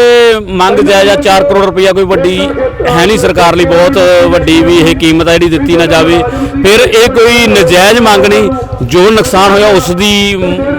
ਮੰਗ ਜਾਇਜ਼ ਆ 4 ਕਰੋੜ ਰੁਪਈਆ ਕੋਈ ਵੱਡੀ ਹੈ ਨਹੀਂ ਸਰਕਾਰ ਲਈ ਬਹੁਤ ਵੱਡੀ ਵੀ ਇਹ ਕੀਮਤ ਆ ਜਿਹੜੀ ਦਿੱਤੀ ਨਾ ਜਾਵੇ। ਫਿਰ ਇਹ ਕੋਈ ਨਜਾਇਜ਼ ਮੰਗ ਨਹੀਂ, ਜੋ ਨੁਕਸਾਨ ਹੋਇਆ ਉਸ ਦੀ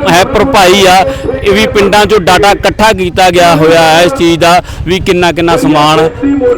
ਹੈ ਭਰਪਾਈ ਆ। ਇਹ ਵੀ ਪਿੰਡਾਂ 'ਚੋਂ ਡਾਟਾ ਇਕੱਠਾ ਕੀਤਾ ਗਿਆ ਹੋਇਆ ਹੈ ਇਸ ਚੀਜ਼ ਦਾ ਵੀ ਕਿੰਨਾ ਕਿੰਨਾ ਸਮਾਨ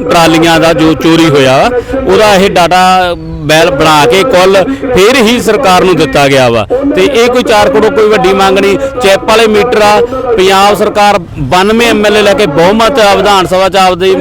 ਟਰਾਲੀਆਂ ਦਾ ਜੋ ਚੋਰੀ ਹੋਇਆ, ਉਹਦਾ ਇਹ ਡਾਟਾ ਬੈਲ ਬਣਾ ਕੇ ਕੁੱਲ ਫਿਰ ਹੀ ਸਰਕਾਰ ਨੂੰ ਦਿੱਤਾ ਗਿਆ ਵਾ। ਤੇ ਇਹ ਕੋਈ 4 ਕਰੋੜ ਕੋਈ ਵੱਡੀ ਮੰਗ ਨਹੀਂ, ਚੈਪ ਵਾਲੇ ਮੀਟਰ ਆ। ਪੰਜਾਬ ਸਰਕਾਰ 92 ਐਮਐਲਏ ਲੈ ਕੇ ਬਹੁਮਤ ਵਿਧਾਨ ਸਭਾ ਚ ਆਪਦੀ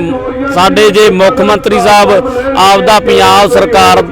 ਸਾਡੇ ਜੇ ਮੁੱਖ ਮੰਤਰੀ ਸਾਹਿਬ ਆਪਦਾ ਪੰਜਾਬ ਸਰਕਾਰ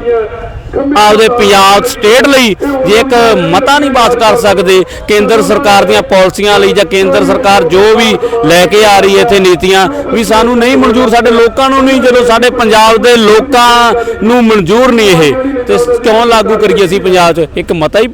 ਆਪਦੇ ਪੰਜਾਬ ਸਟੇਟ ਲਈ ਜੇ ਇੱਕ ਮਤਾ ਨਹੀਂ ਪਾਸ ਕਰ ਸਕਦੇ, ਕੇਂਦਰ ਸਰਕਾਰ ਦੀਆਂ ਪਾਲਿਸੀਆਂ ਲਈ ਜਾਂ ਕੇਂਦਰ ਸਰਕਾਰ ਜੋ ਵੀ ਲੈ ਕੇ ਆ ਰਹੀ ਹੈ ਇੱਥੇ ਨੀਤੀਆਂ, ਵੀ ਸਾਨੂੰ ਨਹੀਂ ਮਨਜ਼ੂਰ, ਸਾਡੇ ਲੋਕਾਂ ਨੂੰ ਨਹੀਂ, ਜਦੋਂ ਸਾਡੇ ਪੰਜਾਬ ਦੇ ਲੋਕਾਂ ਨੂੰ ਮਨਜ਼ੂਰ ਨਹੀਂ ਇਹ, ਤੇ ਕਿਉਂ ਲਾਗੂ ਕਰੀਏ ਅਸੀਂ ਪੰਜਾਬ 'ਚ? ਇੱਕ ਮਤਾ ਹੀ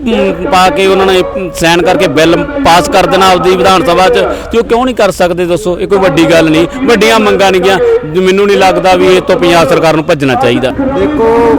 ਪਾ ਕੇ ਉਹਨਾਂ ਨੇ ਸਾਈਨ ਕਰਕੇ ਬਿੱਲ ਪਾਸ ਕਰ ਦੇਣਾ ਆਪਦੀ ਵਿਧਾਨ ਸਭਾ 'ਚ, ਤੇ ਉਹ ਕਿਉਂ ਨਹੀਂ ਕਰ ਸਕਦੇ ਦੱਸੋ? ਇਹ ਕੋਈ ਵੱਡੀ ਗੱਲ ਨਹੀਂ, ਵੱਡੀਆਂ ਮੰਗਾਂ ਨਹੀਂ ਗਿਆ, ਮੈਨੂੰ ਨਹੀਂ ਲੱਗਦਾ ਵੀ ਇਹ ਤੋਂ ਪੰਜਾਬ ਸਰਕਾਰ ਨੂੰ ਭੱਜਣਾ ਚਾਹੀਦਾ। ਦੇਖੋ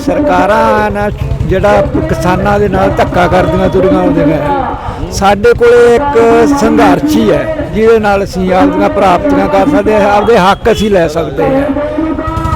ਸਰਕਾਰਾਂ ਨਾ ਜਿਹੜਾ ਕਿਸਾਨਾਂ ਦੇ ਨਾਲ ਧੱਕਾ ਕਰਦੀਆਂ, ਤੁਰੀਆਂ ਆਉਂਦੀਆਂ ਸਾਡੇ ਕੋਲੇ ਇੱਕ ਸੰਘਰਸ਼ ਹੀ ਹੈ ਜਿਹਦੇ ਨਾਲ ਅਸੀਂ ਆਪਦੀਆਂ ਪ੍ਰਾਪਤੀਆਂ ਕਰ ਸਕਦੇ ਹਾਂ, ਆਪਦੇ ਹੱਕ ਅਸੀਂ ਲੈ ਸਕਦੇ ਹਾਂ।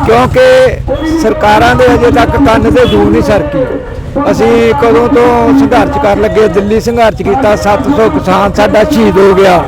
ਕਿਉਂਕਿ ਸਰਕਾਰਾਂ ਦੇ ਅਜੇ ਤੱਕ ਕੰਨ ਤੇ ਜੂ ਨਹੀਂ ਸਰਕੀ। ਅਸੀਂ ਕਦੋਂ ਤੋਂ ਸੰਘਰਸ਼ ਕਰਨ ਲੱਗੇ ਦਿੱਲੀ ਸੰਘਰਸ਼ ਕੀਤਾ 700 ਕਿਸਾਨ ਸਾਡਾ ਸ਼ਹੀਦ ਹੋ ਗਿਆ।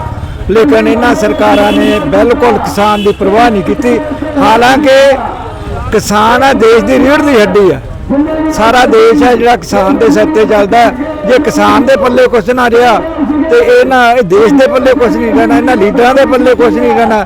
ਲੇਕਿਨ ਇਹਨਾਂ ਸਰਕਾਰਾਂ ਨੇ ਬਿਲਕੁਲ ਕਿਸਾਨ ਦੀ ਪਰਵਾਹ ਨਹੀਂ ਕੀਤੀ। ਹਾਲਾਂਕਿ ਕਿਸਾਨ ਆ ਦੇਸ਼ ਦੀ ਰੀੜ੍ਹ ਦੀ ਹੱਡੀ ਆ। ਸਾਰਾ ਦੇਸ਼ ਹੈ ਜਿਹੜਾ ਕਿਸਾਨ ਦੇ ਸਿਰ ਤੇ ਚੱਲਦਾ ਜੇ ਕਿਸਾਨ ਦੇ ਪੱਲੇ ਕੁਛ ਨਾ ਰਿਹਾ ਤੇ ਇਹਨਾਂ ਇਹ ਦੇਸ਼ ਦੇ ਪੱਲੇ ਕੁਛ ਨਹੀਂ ਰਹਿਣਾ, ਇਹਨਾਂ ਲੀਡਰਾਂ ਦੇ ਪੱਲੇ ਕੁਛ ਨਹੀਂ ਰਹਿਣਾ।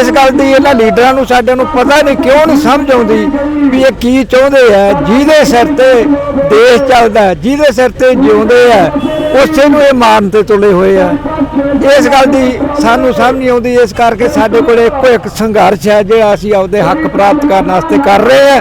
ਇਸ ਗੱਲ ਦੀ ਇਹਨਾਂ ਲੀਡਰਾਂ ਨੂੰ ਸਾਡੇ ਨੂੰ ਪਤਾ ਨਹੀਂ, ਕਿਉਂ ਨਹੀਂ ਸਮਝ ਆਉਂਦੀ ਵੀ ਇਹ ਕੀ ਚਾਹੁੰਦੇ ਆ ਜਿਹਦੇ ਸਿਰ ਤੇ ਦੇਸ਼ ਚੱਲਦਾ ਜਿਹਦੇ ਸਿਰ ਤੇ ਜਿਉਂਦੇ ਆ ਉਸੇ ਨੂੰ ਇਹ ਮਾਰਨ ਤੇ ਤੁਲੇ ਹੋਏ ਆ। ਇਸ ਗੱਲ ਦੀ ਸਾਨੂੰ ਸਮਝ ਨਹੀਂ ਆਉਂਦੀ, ਇਸ ਕਰਕੇ ਸਾਡੇ ਕੋਲ ਇੱਕੋ ਇੱਕ ਸੰਘਰਸ਼ ਹੈ, ਜਿਹੜਾ ਅਸੀਂ ਆਪਦੇ ਹੱਕ ਪ੍ਰਾਪਤ ਕਰਨ ਵਾਸਤੇ ਕਰ ਰਹੇ ਹਾਂ।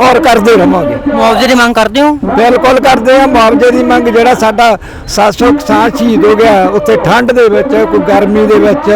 ਔਰ ਕਰਦੇ ਰਵਾਂਗੇ। ਮੁਆਵਜ਼ੇ ਦੀ ਮੰਗ ਕਰਦੇ ਹੋ? ਬਿਲਕੁਲ ਕਰਦੇ ਆ ਮੁਆਵਜ਼ੇ ਦੀ ਮੰਗ ਜਿਹੜਾ ਸਾਡਾ 700 ਕਿਸਾਨ ਸ਼ਹੀਦ ਹੋ ਗਿਆ ਉੱਥੇ ਠੰਡ ਦੇ ਵਿੱਚ ਕੋਈ ਗਰਮੀ ਦੇ ਵਿੱਚ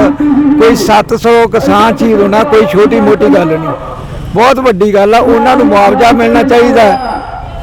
ਕੋਈ 700 ਕਿਸਾਨ ਸ਼ਹੀਦ ਹੋਣਾ ਕੋਈ ਛੋਟੀ ਮੋਟੀ ਗੱਲ ਨਹੀਂ। ਬਹੁਤ ਵੱਡੀ ਗੱਲ ਆ। ਉਹਨਾਂ ਨੂੰ ਮੁਆਵਜ਼ਾ ਮਿਲਣਾ ਚਾਹੀਦਾ। ਹੈ।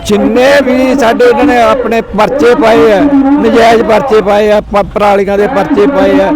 ਜਿੰਨੇ ਵੀ ਸਾਡੇ ਇਹਨਾਂ ਨੇ ਆਪਣੇ ਪਰਚੇ ਪਾਏ ਆ ਨਜਾਇਜ਼ ਪਰਚੇ ਪਾਏ ਆ ਪਰਾਲੀਆਂ ਦੇ ਪਰਚੇ ਪਾਏ ਆ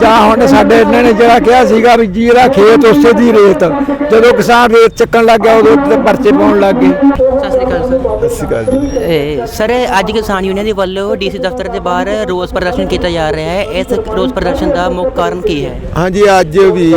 ਜਾਂ ਹੁਣ ਸਾਡੇ ਇਹਨਾਂ ਨੇ ਜਿਹੜਾ ਕਿਹਾ ਸੀਗਾ ਵੀ ਜੀਰਾ ਖੇਤ ਉਸੇ ਦੀ ਰੇਤ ਜਦੋਂ ਕਿਸਾਨ ਰੇਤ ਚੱਕਣ ਲੱਗ ਗਿਆ ਉਦੋਂ ਤੇ ਪਰਚੇ ਪਾਉਣ ਲੱਗ ਗਏ। ਸਤਿ ਸ੍ਰੀ ਅਕਾਲ ਸਰ। ਸਤਿ ਸ਼੍ਰੀ ਅਕਾਲ ਜੀ। ਸਰ ਅੱਜ ਕਿਸਾਨ ਯੂਨੀਅਨ ਦੇ ਵੱਲੋਂ ਡੀਸੀ ਦਫ਼ਤਰ ਦੇ ਬਾਹਰ ਰੋਸ ਪ੍ਰਦਰਸ਼ਨ ਕੀਤਾ ਜਾ ਰਿਹਾ ਹੈ। ਇਸ ਰੋਸ ਪ੍ਰਦਰਸ਼ਨ ਦਾ ਮੁੱਖ ਕਾਰਨ ਕੀ ਹੈ? ਹਾਂਜੀ ਅੱਜ ਵੀ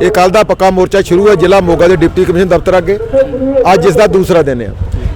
ਇਹ ਕੱਲ ਦਾ ਪੱਕਾ ਮੋਰਚਾ ਸ਼ੁਰੂ ਹੈ ਜ਼ਿਲ੍ਹਾ ਮੋਗਾ ਦੇ ਡਿਪਟੀ ਕਮਿਸ਼ਨ ਦਫ਼ਤਰ ਅੱਗੇ। ਅੱਜ ਇਸ ਦਾ ਦੂਸਰਾ ਦਿਨ ਹੈ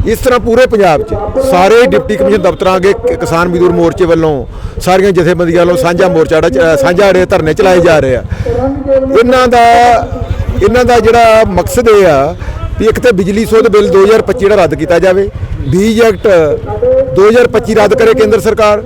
ਇਸ ਤਰ੍ਹਾਂ ਪੂਰੇ ਪੰਜਾਬ 'ਚ ਸਾਰੇ ਡਿਪਟੀ ਕਮਿਸ਼ਨ ਦਫ਼ਤਰਾਂ ਅੱਗੇ ਕਿਸਾਨ ਮਜ਼ਦੂਰ ਮੋਰਚੇ ਵੱਲੋਂ ਸਾਰੀਆਂ ਜਥੇਬੰਦੀਆਂ ਵੱਲੋਂ ਸਾਂਝਾ ਮੋਰਚਾ ਜਿਹੜਾ ਚ- ਸਾਂਝਾ ਜਿਹੜੇ ਧਰਨੇ ਚਲਾਏ ਜਾ ਰਹੇ ਆ। ਇਹਨਾਂ ਦਾ ਇਹਨਾਂ ਦਾ ਜਿਹੜਾ ਮਕਸਦ ਇਹ ਆ ਵੀ ਇੱਕ ਤੇ ਬਿਜਲੀ ਸੋਧ ਬਿੱਲ 2025 ਜਿਹੜਾ ਰੱਦ ਕੀਤਾ ਜਾਵੇ, ਬੀਜ ਐਕਟ 2025 ਰੱਦ ਕਰੇ ਕੇਂਦਰ ਸਰਕਾਰ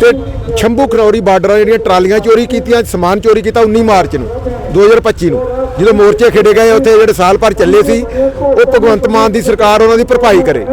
ਤੇ ਸ਼ੰਭੂ ਖਨੌਰੀ ਬਾਰਡਰਾਂ ਜਿਹੜੀਆਂ ਟਰਾਲੀਆਂ ਚੋਰੀ ਕੀਤੀਆਂ, ਸਮਾਨ ਚੋਰੀ ਕੀਤਾ 19 ਮਾਰਚ ਨੂੰ। 2025 ਨੂੰ। ਜਦੋਂ ਮੋਰਚੇ ਖੇਡੇ ਗਏ, ਉੱਥੇ ਜਿਹੜੇ ਸਾਲ ਭਰ ਚੱਲੇ ਸੀ, ਉਹ ਭਗਵੰਤ ਮਾਨ ਦੀ ਸਰਕਾਰ ਉਹਨਾਂ ਦੀ ਭਰਪਾਈ ਕਰੇ।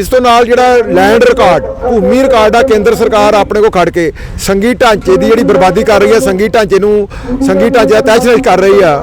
ਇਸ ਤੋਂ ਨਾਲ ਜਿਹੜਾ ਲੈਂਡ ਰਿਕਾਰਡ ਭੂਮੀ ਰਿਕਾਰਡ ਆ, ਕੇਂਦਰ ਸਰਕਾਰ ਆਪਣੇ ਕੋ ਖੜ ਕੇ ਸੰਗੀ ਢਾਂਚੇ ਦੀ ਜਿਹੜੀ ਬਰਬਾਦੀ ਕਰ ਰਹੀ ਹੈ ਸੰਗੀ ਢਾਂਚੇ ਨੂੰ ਸੰਗੀ ਢਾਂਚੇ ਦਾ ਤਹਿਸ ਕਰ ਰਹੀ ਆ,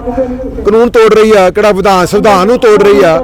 ਕਾਨੂੰਨ ਤੋੜ ਰਹੀ ਆ, ਕਿਹੜਾ ਵਿਧਾਨ, ਸੰਵਿਧਾਨ ਨੂੰ ਤੋੜ ਰਹੀ ਆ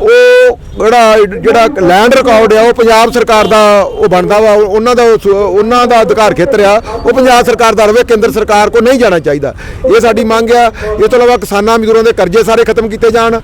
ਉਹ ਜਿਹੜਾ ਜਿਹੜਾ ਲੈਂਡ ਰਿਕਾਰਡ ਆ, ਉਹ ਪੰਜਾਬ ਸਰਕਾਰ ਦਾ ਉਹ ਬਣਦਾ ਵਾ ਉਹਨਾਂ ਦਾ ਉਹ ਉਹਨਾਂ ਦਾ ਅਧਿਕਾਰ ਖੇਤਰ ਆ, ਉਹ ਪੰਜਾਬ ਸਰਕਾਰ ਦਾ ਰਵੇ, ਕੇਂਦਰ ਸਰਕਾਰ ਕੋ ਨਹੀਂ ਜਾਣਾ ਚਾਹੀਦਾ। ਇਹ ਸਾਡੀ ਮੰਗ ਆ, ਇਹ ਤੋਂ ਇਲਾਵਾ ਕਿਸਾਨਾਂ ਮਜ਼ਦੂਰਾਂ ਦੇ ਕਰਜ਼ੇ ਸਾਰੇ ਖਤਮ ਕੀਤੇ ਜਾਣ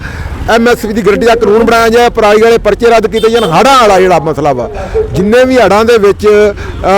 ਐਮਐਸਪੀ ਦੀ ਗਰੰਟੀ ਦਾ ਕਾਨੂੰਨ ਬਣਾਇਆ ਜਾਏ, ਪਰਾਲੀ ਵਾਲੇ ਪਰਚੇ ਰੱਦ ਕੀਤੇ ਜਾਣ, ਹੜ੍ਹਾਂ ਵਾਲਾ ਜਿਹੜਾ ਮਸਲਾ ਵਾ, ਜਿੰਨੇ ਵੀ ਹੜ੍ਹਾਂ ਦੇ ਵਿੱਚ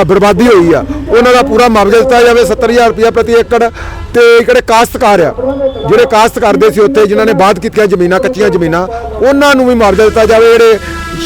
ਬਰਬਾਦੀ ਹੋਈ ਆ ਉਹਨਾਂ ਦਾ ਪੂਰਾ ਮੁਆਵਜ਼ਾ ਦਿੱਤਾ ਜਾਵੇ 70000 ਰੁਪਇਆ ਪ੍ਰਤੀ ਏਕੜ। ਤੇ ਜਿਹੜੇ ਕਾਸ਼ਤਕਾਰ ਆ, ਜਿਹੜੇ ਕਾਸ਼ਤ ਕਰਦੇ ਸੀ ਉੱਥੇ, ਜਿਨ੍ਹਾਂ ਨੇ ਬਾਦ ਕੀਤੀਆਂ ਜ਼ਮੀਨਾਂ, ਕੱਚੀਆਂ ਜ਼ਮੀਨਾਂ, ਉਹਨਾਂ ਨੂੰ ਵੀ ਮੁਆਵਜ਼ਾ ਦਿੱਤਾ ਜਾਵੇ। ਜਿਹੜੇ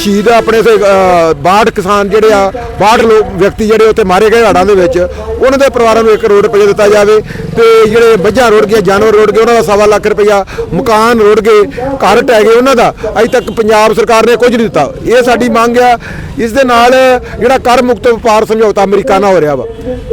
ਸ਼ਹੀਦ ਆਪਣੇ ਸੇ 62 ਕਿਸਾਨ ਜਿਹੜੇ ਆ 62 ਲੋਕ, ਵਿਅਕਤੀ ਜਿਹੜੇ ਉੱਥੇ ਮਾਰੇ ਗਏ ਹੜ੍ਹਾਂ ਦੇ ਵਿੱਚ, ਉਹਨਾਂ ਦੇ ਪਰਿਵਾਰਾਂ ਨੂੰ 1 ਕਰੋੜ ਰੁਪਏ ਦਿੱਤਾ ਜਾਵੇ ਤੇ ਜਿਹੜੇ ਮੱਝਾਂ ਰੁੜ ਗਈਆਂ, ਜਾਨਵਰ ਰੋੜ ਗਏ, ਉਹਨਾਂ ਦਾ ਸਵਾ ਲੱਖ ਰੁਪਇਆ ਮਕਾਨ ਰੋੜ ਗਏ, ਘਰ ਟਹਿ ਗਏ, ਉਹਨਾਂ ਦਾ ਅਜੇ ਤੱਕ ਪੰਜਾਬ ਸਰਕਾਰ ਨੇ ਕੁਝ ਨਹੀਂ ਦਿੱਤਾ। ਇਹ ਸਾਡੀ ਮੰਗ ਆ, ਇਸ ਦੇ ਨਾਲ ਜਿਹੜਾ ਕਰ ਮੁਕਤ ਵਪਾਰ ਸਮਝੌਤਾ ਅਮਰੀਕਾ ਨਾਲ ਹੋ ਰਿਹਾ ਵਾ,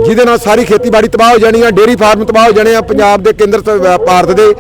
ਜਿਹਦੇ ਨਾਲ ਸਾਰੀ ਖੇਤੀਬਾੜੀ ਤਬਾਹ ਹੋ ਜਾਣੀ ਆ, ਡੇਅਰੀ ਫਾਰਮ ਤਬਾਹ ਹੋ ਜਾਣੇ ਆ, ਪੰਜਾਬ ਦੇ ਕੇਂਦਰ ਭਾਰਤ ਦੇ,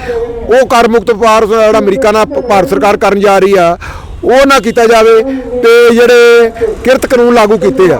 ਉਹ ਕਰ ਮੁਕਤ ਵਪਾਰ ਜਿਹੜਾ ਅਮਰੀਕਾ ਨਾਲ ਭਾਰਤ ਸਰਕਾਰ ਕਰਨ ਜਾ ਰਹੀ ਆ ਉਹ ਨਾ ਕੀਤਾ ਜਾਵੇ ਤੇ ਜਿਹੜੇ ਕਿਰਤ ਕਾਨੂੰਨ ਲਾਗੂ ਕੀਤੇ ਆ।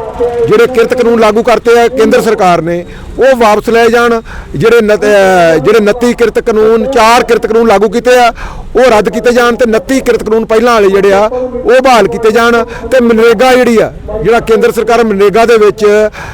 ਜਿਹੜੇ ਕਿਰਤ ਕਾਨੂੰਨ ਲਾਗੂ ਕਰਤੇ ਆ ਕੇਂਦਰ ਸਰਕਾਰ ਨੇ, ਉਹ ਵਾਪਸ ਲਏ ਜਾਣ। ਜਿਹੜੇ ਨਤ- ਜਿਹੜੇ 29 ਕਿਰਤ ਕਾਨੂੰਨ, ਚਾਰ ਕਿਰਤ ਕਾਨੂੰਨ ਲਾਗੂ ਕੀਤੇ ਆ, ਉਹ ਰੱਦ ਕੀਤੇ ਜਾਣ ਤੇ 29 ਕਿਰਤ ਕਾਨੂੰਨ ਪਹਿਲਾਂ ਵਾਲੇ ਜਿਹੜੇ ਆ, ਉਹ ਬਹਾਲ ਕੀਤੇ ਜਾਣ। ਤੇ ਮਨਰੇਗਾ ਜਿਹੜੀ ਆ, ਜਿਹੜਾ ਕੇਂਦਰ ਸਰਕਾਰ ਮਨਰੇਗਾ ਦੇ ਵਿੱਚ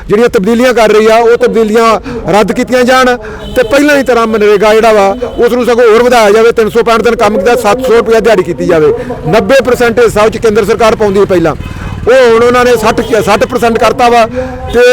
ਜਿਹੜੀਆਂ ਤਬਦੀਲੀਆਂ ਕਰ ਰਹੀ ਆ, ਉਹ ਤਬਦੀਲੀਆਂ ਰੱਦ ਕੀਤੀਆਂ ਜਾਣ। ਤੇ ਪਹਿਲਾਂ ਹੀ ਤਰ੍ਹਾਂ ਮਨਰੇਗਾ ਜਿਹੜਾ ਵਾ, ਉਸ ਨੂੰ ਸਗੋਂ ਹੋਰ ਵਧਾਇਆ ਜਾਵੇ 365 ਦਿਨ ਕੰਮ ਕੀਤਾ 700 ਰੁਪਏ ਦਿਹਾੜੀ ਕੀਤੀ ਜਾਵੇ। 90% ਹਿੱਸਾ ਉਹ 'ਚ ਕੇਂਦਰ ਸਰਕਾਰ ਪਾਉਂਦੀ ਹੈ ਪਹਿਲਾਂ। ਉਹ ਹੁਣ ਉਹਨਾਂ ਨੇ 60 60% ਕਰਤਾ ਵਾ ਤੇ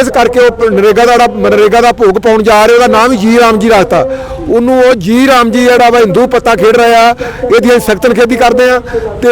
ਇਸ ਕਰਕੇ ਉਹ ਨਰੇਗਾ ਦਾ ਜਿਹੜਾ ਮਨਰੇਗਾ ਦਾ ਭੋਗ ਪਾਉਣ ਜਾ ਰਹੇ, ਉਹਦਾ ਨਾਮ ਹੀ ਜੀ ਰਾਮ ਜੀ ਰੱਖਤਾ। ਉਹਨੂੰ ਉਹ ਜੀ ਰਾਮ ਜੀ ਜਿਹੜਾ ਵਾ ਹਿੰਦੂ ਪੱਤਾ ਖੇਡ ਰਿਹਾ ਇਹਦੀ ਸਖਤ ਨਿਖੇਧੀ ਕਰਦੇ ਆ ਤੇ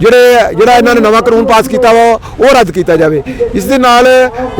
ਜਿਹੜੇ, ਜਿਹੜਾ ਇਹਨਾਂ ਨੇ ਨਵਾਂ ਕਾਨੂੰਨ ਪਾਸ ਕੀਤਾ ਵਾ, ਉਹ ਰੱਦ ਕੀਤਾ ਜਾਵੇ। ਇਸ ਦੇ ਨਾਲ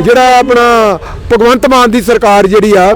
ਜਿਹੜਾ ਆਪਣਾ ਭਗਵੰਤ ਮਾਨ ਦੀ ਸਰਕਾਰ ਜਿਹੜੀ ਆ,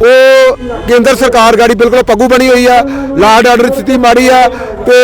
ਉਹ ਕੇਂਦਰ ਸਰਕਾਰ ਗਾੜੀ ਬਿਲਕੁਲ ਪੱਗੂ ਬਣੀ ਹੋਈ ਆ, ਲਾਰਡ ਆਰਡਰ ਦੀ ਸਥਿਤੀ ਮਾੜੀ ਆ ਤੇ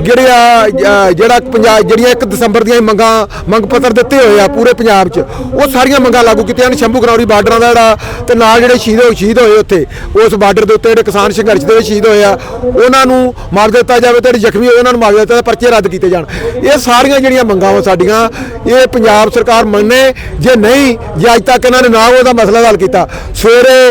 ਜਿਹੜੇ ਆ ਜਿਹੜਾ ਪੰਜਾਬ, ਜਿਹੜੀਆਂ 1 ਦਸੰਬਰ ਦੀਆਂ ਮੰਗਾਂ, ਮੰਗ ਪੱਤਰ ਦਿੱਤੇ ਹੋਏ ਆ ਪੂਰੇ ਪੰਜਾਬ 'ਚ, ਉਹ ਸਾਰੀਆਂ ਮੰਗਾਂ ਲਾਗੂ ਕੀਤੀਆਂ ਨੇ ਸ਼ੰਭੂ ਗਨੌਰੀ ਬਾਰਡਰਾਂ ਦਾ ਜਿਹੜਾ ਤੇ ਨਾਲ ਜਿਹੜੇ ਸ਼ਹੀਦ ਹੋਏ ਉੱਥੇ। ਹੋਏ ਉਸ ਬਾਰਡਰ ਦੇ ਉੱਤੇ ਜਿਹੜੇ ਕਿਸਾਨ ਸੰਘਰਸ਼ ਦੇ ਸ਼ਹੀਦ ਹੋਏ ਆ ਉਹਨਾਂ ਨੂੰ ਮਾਰ ਦਿੱਤਾ ਜਾਵੇ ਤੇ ਜਿਹੜੇ ਜ਼ਖਮੀ ਹੋਏ ਉਹਨਾਂ ਨੂੰ ਮਾਰ ਦਿੱਤਾ ਜਾਵੇ, ਪਰਚੇ ਰੱਦ ਕੀਤੇ ਜਾਣ। ਇਹ ਸਾਰੀਆਂ ਜਿਹੜੀਆਂ ਮੰਗਾਂ ਵਾ ਸਾਡੀਆਂ ਇਹ ਪੰਜਾਬ ਸਰਕਾਰ ਮੰਨੇ ਜੇ ਨਹੀਂ ਜੇ ਅੱਜ ਤੱਕ ਇਹਨਾਂ ਨੇ ਨਾ ਉਹਦਾ ਮਸਲਾ ਹੱਲ ਕੀਤਾ ਸਵੇਰੇ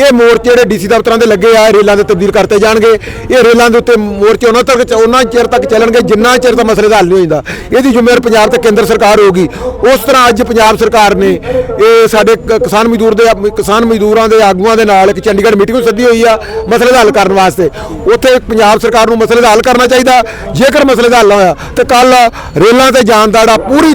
ਇਹ ਮੋਰਚੇ ਜਿਹੜੇ ਡੀਸੀ ਦਫ਼ਤਰਾਂ ਦੇ ਲੱਗੇ ਆ ਰੇਲਾਂ ਦੇ ਤਬਦੀਲ ਕਰਤੇ ਜਾਣਗੇ। ਇਹ ਰੇਲਾਂ ਦੇ ਉੱਤੇ ਮੋਰਚੇ ਉਹਨਾਂ ਤੱਕ ਉਹਨਾਂ ਚਿਰ ਤੱਕ ਚੱਲਣਗੇ ਜਿੰਨਾ ਚਿਰ ਦਾ ਮਸਲੇ ਦਾ ਹੱਲ ਨਹੀਂ ਹੋ ਜਾਂਦਾ ਇਹਦੀ ਜ਼ਿੰਮੇਵਾਰ ਪੰਜਾਬ ਤੇ ਕੇਂਦਰ ਸਰਕਾਰ ਹੋਗੀ ਉਸ ਤਰ੍ਹਾਂ ਅੱਜ ਪੰਜਾਬ ਸਰਕਾਰ ਨੇ ਇਹ ਸਾਡੇ ਕਿਸਾਨ ਮਜ਼ਦੂਰ ਦੇ ਕਿਸਾਨ ਮਜ਼ਦੂਰਾਂ ਦੇ ਆਗੂਆਂ ਦੇ ਨਾਲ ਇੱਕ ਚੰਡੀਗੜ੍ਹ ਮੀਟਿੰਗ ਸੱਦੀ ਹੋਈ ਆ ਮਸਲੇ ਦਾ ਹੱਲ ਕਰਨ ਵਾਸਤੇ। ਉੱਥੇ ਪੰਜਾਬ ਸਰਕਾਰ ਨੂੰ ਮਸਲੇ ਦਾ ਹੱਲ ਕਰਨਾ ਚਾਹੀਦਾ। ਜੇਕਰ ਮਸਲੇ ਦਾ ਹੱਲ ਹੋਇਆ, ਤੇ ਕੱਲ ਰੇਲਾਂ ਤੇ ਜਾਣ ਦਾ ਜਿਹੜਾ ਪੂਰੀ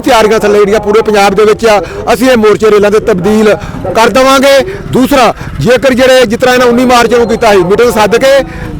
ਤਿਆਰੀਆਂ ਥੱਲੇ ਜਿਹੜੀਆਂ ਪੂਰੇ ਪੰਜਾਬ ਦੇ ਵਿੱਚ ਆ, ਅਸੀਂ ਇਹ ਮੋਰਚੇ ਰੇਲਾਂ ਦੇ ਤਬਦੀਲ ਕਰ ਦੇਵਾਂਗੇ। ਦੂਸਰਾ, ਜੇਕਰ ਜਿਹੜੇ ਜਿਸ ਤਰ੍ਹਾਂ ਇਹਨਾਂ 19 ਮਾਰਚ ਨੂੰ ਕੀਤਾ ਸੀ, ਮੀਟਿੰਗ ਸੱਦ ਕੇ,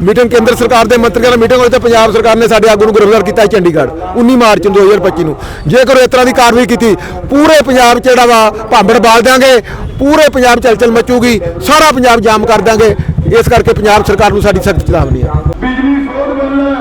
ਮੀਟਿੰਗ ਕੇਂਦਰ ਸਰਕਾਰ ਦੇ ਮੰਤਰੀਆਂ ਨਾਲ ਮੀਟਿੰਗ ਹੋਈ ਤੇ ਪੰਜਾਬ ਸਰਕਾਰ ਨੇ ਸਾਡੇ ਆਗੂ ਨੂੰ ਗ੍ਰਿਫਤਾਰ ਕੀਤਾ ਸੀ ਚੰਡੀਗੜ੍ਹ 19 ਮਾਰਚ ਨੂੰ 2025 ਨੂੰ। ਜੇਕਰ ਇਸ ਤਰ੍ਹਾਂ ਦੀ ਕਾਰਵਾਈ ਕੀਤੀ, ਪੂਰੇ ਪੰਜਾਬ 'ਚ ਜਿਹੜਾ ਵਾ ਭਾਂਬੜ ਬਾਲ ਦਿਆਂਗੇ, ਪੂਰੇ ਪੰਜਾਬ ਚਲਚਲ ਹਲਚਲ ਮਚੂਗੀ, ਸਾਰਾ ਪੰਜਾਬ ਜਾਮ ਕਰ ਦਾਂਗੇ ਇਸ ਕਰਕੇ ਪੰਜਾਬ ਸਰਕਾਰ ਨੂੰ ਸਾਡੀ ਸਖਤ ਚੇਤਾਵਨੀ ਹੈ। ਬਿਜਲੀ ਸੋਧ ਬਿੱਲ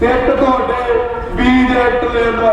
ਤੇ ਤੁਹਾਡੇ ਬੀਜ ਐਕਟ ਲੈਂਦਾ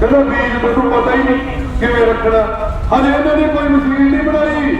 ਕਹਿੰਦਾ ਬੀਜ ਮੈਨੂੰ ਪਤਾ ਹੀ ਨਹੀਂ ਕਿਵੇਂ ਰੱਖਣਾ। ਹਜੇ ਇਹਨਾਂ ਨੇ ਕੋਈ ਮਸ਼ੀਨ ਨਹੀਂ ਬਣਾਈ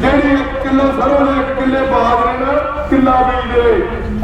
ਜਿਹੜੀ ਇੱਕ ਕਿੱਲਾ ਸਰੋਂ ਦੇ ਇੱਕ ਕਿੱਲੇ ਬਾਜਰੇ ਨਾਲ ਕਿੱਲਾ ਬੀਜ ਦੇ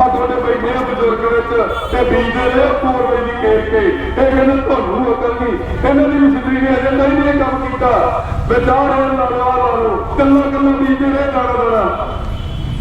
ਆ ਤੁਹਾਡੇ ਬੈਠੇ ਆ ਬਜ਼ੁਰਗ ਵਿੱਚ ਤੇ ਬੀਜ ਦੇ ਨੇ ਕੇਰ ਕੇ ਇਹ ਕਹਿੰਦੇ ਤੁਹਾਨੂੰ ਅਕਲ ਨਹੀਂ ਇਹਨਾਂ ਦੀ ਮਸ਼ੀਨਰੀ ਨੇ ਅਜੇ ਨਹੀਂ ਇਹ ਕੰਮ ਕੀਤਾ ਵਿਚਾਰ ਇਹਨਾਂ ਨਾਲ ਲਾ ਕੱਲਾ ਕੱਲਾ ਬੀਜ ਦੇ ਦਾਣਾ ਦਾਣਾ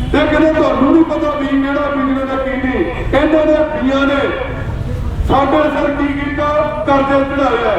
ਇਹ ਕਹਿੰਦੇ ਤੁਹਾਨੂੰ ਨਹੀਂ ਪਤਾ ਵੀ ਕਿਹੜਾ ਬਿਜਲੀ ਦਾ ਕੀ ਨਹੀਂ ਇਹਨਾਂ ਦੇ ਪੀਆਂ ਨੇ ਸਾਡੇ ਸਰ ਕੀ ਕੀਤਾ ਕਰਜ਼ੇ ਚੜਾਇਆ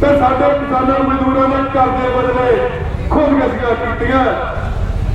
ਤੇ ਸਾਡੇ ਕਿਸਾਨਾਂ ਮਜ਼ਦੂਰਾਂ ਨੇ ਕਰਜ਼ੇ ਬਦਲੇ ਖੁਦ ਕੀਤੀਆਂ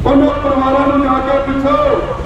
ਉਹਨਾਂ ਪਰਿਵਾਰਾਂ ਨੂੰ ਜਾ ਕੇ ਪੁੱਛੋ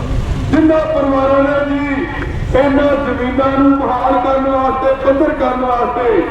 ਜਿਨ੍ਹਾਂ ਪਰਿਵਾਰਾਂ ਨੇ ਜੀ ਇਹਨਾਂ ਜ਼ਮੀਨਾਂ ਨੂੰ ਬਹਾਲ ਕਰਨ ਵਾਸਤੇ ਪੱਧਰ ਕਰਨ ਵਾਸਤੇ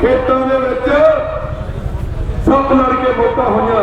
ਖੇਤਾਂ ਦੇ ਵਿੱਚ ਸੱਪ ਲੜ ਕੇ ਮੌਤਾਂ ਹੋਈਆਂ।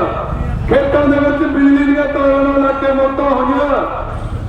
ਖੇਤਾਂ ਦੇ ਵਿੱਚ ਬਿਜਲੀ ਦੀਆਂ ਤਾਰਾਂ ਨਾਲ ਲੱਗ ਕੇ ਮੌਤਾਂ ਹੋਈਆਂ।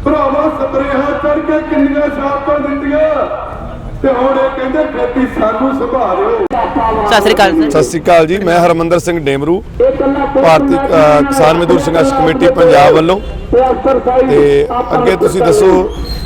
ਭਰਾਵਾ ਸਪਰੇਹਾਂ ਚੜ ਕੇ ਕਿੰਨੀਆਂ ਛਾਪਾਂ ਦਿੱਤੀਆਂ। ਤੇ ਹੁਣ ਇਹ ਕਹਿੰਦੇ ਖੇਤੀ ਸਾਨੂੰ ਸੰਭਾਲਿਓ। ਸਤਿ ਸ੍ਰੀ ਅਕਾਲ ਸਰ। ਸਤਿ ਸ਼੍ਰੀ ਅਕਾਲ ਜੀ ਮੈਂ ਹਰਮੰਦਰ ਸਿੰਘ ਡੇਮਰੂ ਭਾਰਤੀ ਕਿਸਾਨ ਮਜ਼ਦੂਰ ਸੰਘਰਸ਼ ਕਮੇਟੀ ਪੰਜਾਬ ਵੱਲੋਂ। ਤੇ ਅੱਗੇ ਤੁਸੀਂ ਦੱਸੋ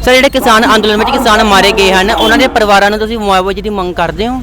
ਸਰ, ਜਿਹੜੇ ਕਿਸਾਨ ਅੰਦੋਲਨ ਵਿੱਚ ਕਿਸਾਨ ਮਾਰੇ ਗਏ ਹਨ, ਉਹਨਾਂ ਦੇ ਪਰਿਵਾਰਾਂ ਨੂੰ ਤੁਸੀਂ ਮੁਆਵਜ਼ੇ ਦੀ ਮੰਗ ਕਰਦੇ ਹੋ?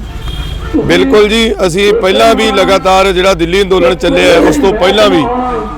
ਬਿਲਕੁਲ ਜੀ, ਅਸੀਂ ਪਹਿਲਾਂ ਵੀ ਲਗਾਤਾਰ ਜਿਹੜਾ ਦਿੱਲੀ ਅੰਦੋਲਨ ਚੱਲਿਆ ਉਸ ਤੋਂ ਪਹਿਲਾਂ ਵੀ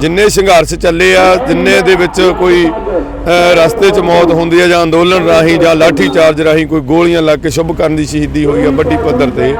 ਜਿੰਨੇ ਸੰਘਰਸ਼ ਚੱਲੇ ਆ, ਜਿੰਨੇ ਦੇ ਵਿੱਚ ਕੋਈ ਰਸਤੇ 'ਚ ਮੌਤ ਹੁੰਦੀ ਹੈ ਜਾਂ ਅੰਦੋਲਨ ਰਾਹੀਂ ਜਾਂ ਲਾਠੀ ਚਾਰਜ ਰਾਹੀਂ ਕੋਈ ਗੋਲੀਆਂ ਲੱਗ ਕੇ ਸ਼ੁਭ ਕਰਨ ਦੀ ਸ਼ਹੀਦੀ ਹੋਈ ਆ ਵੱਡੀ ਪੱਧਰ ਤੇ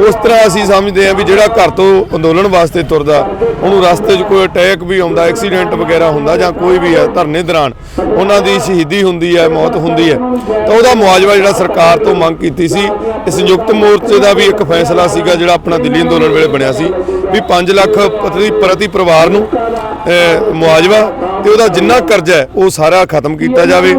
ਉਸ ਤਰ੍ਹਾਂ ਅਸੀਂ ਸਮਝਦੇ ਹਾਂ ਵੀ ਜਿਹੜਾ ਘਰ ਤੋਂ ਅੰਦੋਲਨ ਵਾਸਤੇ ਤੁਰਦਾ ਉਹਨੂੰ ਰਸਤੇ 'ਚ ਕੋਈ ਅਟੈਕ ਵੀ ਆਉਂਦਾ ਐਕਸੀਡੈਂਟ ਵਗੈਰਾ ਹੁੰਦਾ ਜਾਂ ਕੋਈ ਵੀ ਹੈ ਧਰਨੇ ਦੌਰਾਨ ਉਹਨਾਂ ਦੀ ਸ਼ਹੀਦੀ ਹੁੰਦੀ ਹੈ ਮੌਤ ਹੁੰਦੀ ਹੈ। ਤਾਂ ਉਹਦਾ ਮੁਆਵਜ਼ਾ ਜਿਹੜਾ ਸਰਕਾਰ ਤੋਂ ਮੰਗ ਕੀਤੀ ਸੀ ਇਹ ਸੰਯੁਕਤ ਮੋਰਚੇ ਦਾ ਵੀ ਇੱਕ ਫੈਸਲਾ ਸੀਗਾ ਜਿਹੜਾ ਆਪਣਾ ਦਿੱਲੀ ਅੰਦੋਲਨ ਵੇਲੇ ਬਣਿਆ ਸੀ ਵੀ 5 ਲੱਖ ਪ੍ਰਤੀ ਪ੍ਰਤੀ ਪਰਿਵਾਰ ਨੂੰ ਅਹ, ਮੁਆਵਜ਼ਾ ਤੇ ਉਹਦਾ ਜਿੰਨਾ ਕਰਜ਼ਾ ਹੈ ਉਹ ਸਾਰਾ ਖਤਮ ਕੀਤਾ ਜਾਵੇ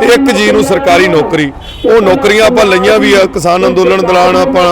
ਤੇ ਇੱਕ ਜੀ ਨੂੰ ਸਰਕਾਰੀ ਨੌਕਰੀ। ਉਹ ਨੌਕਰੀਆਂ ਆਪਾਂ ਲਈਆਂ ਵੀ ਆ ਕਿਸਾਨ ਅੰਦੋਲਨ ਦੌਰਾਨ ਆਪਾਂ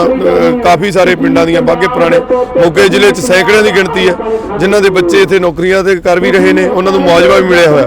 ਕਾਫੀ ਕਾਫੀ ਸਾਰੇ ਪਿੰਡਾਂ ਦੀਆਂ ਬਾਗੇ ਪੁਰਾਣੇ ਮੋਗੇ ਜ਼ਿਲ੍ਹੇ 'ਚ ਸੈਂਕੜਿਆਂ ਦੀ ਗਿਣਤੀ ਹੈ, ਜਿਨ੍ਹਾਂ ਦੇ ਬੱਚੇ ਇੱਥੇ ਨੌਕਰੀਆਂ ਤੇ ਕਰ ਵੀ ਰਹੇ ਨੇ, ਉਹਨਾਂ ਨੂੰ ਮੁਆਵਜ਼ਾ ਵੀ ਮਿਲਿਆ ਹੋਇਆ।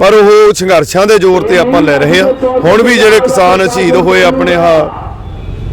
ਪਰ ਉਹ ਸੰਘਰਸ਼ਾਂ ਦੇ ਜ਼ੋਰ ਤੇ ਆਪਾਂ ਲੈ ਰਹੇ ਹਾਂ। ਹੁਣ ਵੀ ਜਿਹੜੇ ਕਿਸਾਨ ਸ਼ਹੀਦ ਹੋਏ ਆਪਣੇ ਆ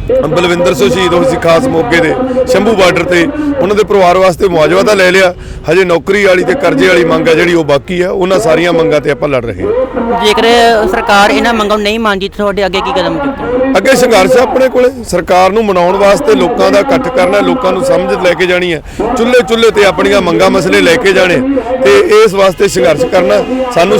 ਬਲਵਿੰਦਰ ਸਿੰਘ ਸ਼ਹੀਦ ਹੋਏ ਸੀ ਖਾਸ ਮੌਕੇ ਦੇ ਸ਼ੰਭੂ ਬਾਰਡਰ ਤੇ। ਉਹਨਾਂ ਦੇ ਪਰਿਵਾਰ ਵਾਸਤੇ ਮੁਆਵਜ਼ਾ ਤਾਂ ਲੈ ਲਿਆ। ਹਜੇ ਨੌਕਰੀ ਵਾਲੀ ਤੇ ਕਰਜ਼ੇ ਵਾਲੀ ਮੰਗ ਹੈ ਜਿਹੜੀ ਉਹ ਬਾਕੀ ਆ ਉਹਨਾਂ ਸਾਰੀਆਂ ਮੰਗਾਂ ਤੇ ਆਪਾਂ ਲੜ ਰਹੇ ਹਾਂ। ਜੇਕਰ ਸਰਕਾਰ ਇਹਨਾਂ ਮੰਗਾਂ ਨੂੰ ਨਹੀਂ ਮੰਨਦੀ ਤਾਂ ਤੁਹਾਡੇ ਅੱਗੇ ਕੀ ਕਦਮ ਚੁੱਕੋਗੇ? ਅੱਗੇ ਸੰਘਰਸ਼ ਆਪਣੇ ਕੋਲੇ। ਸਰਕਾਰ ਨੂੰ ਮਨਾਉਣ ਵਾਸਤੇ ਲੋਕਾਂ ਦਾ ਇਕੱਠ ਕਰਨਾ ਲੋਕਾਂ ਨੂੰ ਸਮਝ ਲੈ ਕੇ ਜਾਣੀ ਹੈ। ਚੁੱਲ੍ਹੇ ਚੁੱਲ੍ਹੇ ਤੇ ਆਪਣੀਆਂ ਮੰਗਾਂ ਮਸਲੇ ਲੈ ਕੇ ਜਾਣੇ। ਤੇ ਇਸ ਵਾਸਤੇ ਸੰਘਰਸ਼ ਕਰਨਾ ਸਾਨੂੰ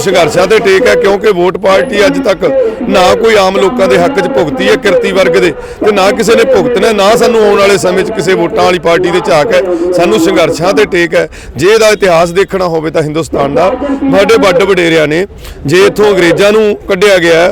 ਸੰਘਰਸ਼ਾਂ ਤੇ ਟੇਕ ਹੈ ਕਿਉਂਕਿ ਵੋਟ ਪਾਰਟੀ ਅੱਜ ਤੱਕ ਨਾ ਕੋਈ ਆਮ ਲੋਕਾਂ ਦੇ ਹੱਕ 'ਚ ਭੁਗਤੀ ਹੈ ਕਿਰਤੀ ਵਰਗ ਦੇ ਤੇ ਨਾ ਕਿਸੇ ਨੇ ਭੁਗਤਣਾ, ਨਾ ਸਾਨੂੰ ਆਉਣ ਵਾਲੇ ਸਮੇਂ 'ਚ ਕਿਸੇ ਵੋਟਾਂ ਵਾਲੀ ਪਾਰਟੀ ਦੇ ਝਾਕ ਹੈ, ਸਾਨੂੰ ਸੰਘਰਸ਼ਾਂ ਤੇ ਟੇਕ ਹੈ। ਜੇ ਇਹਦਾ ਇਤਿਹਾਸ ਦੇਖਣਾ ਹੋਵੇ ਤਾਂ ਹਿੰਦੁਸਤਾਨ ਦਾ, ਸਾਡੇ ਵੱਡ ਵਡੇਰਿਆਂ ਨੇ ਜੇ ਇੱਥੋਂ ਅੰਗਰੇਜ਼ਾਂ ਨੂੰ ਕੱਢਿਆ ਗਿਆ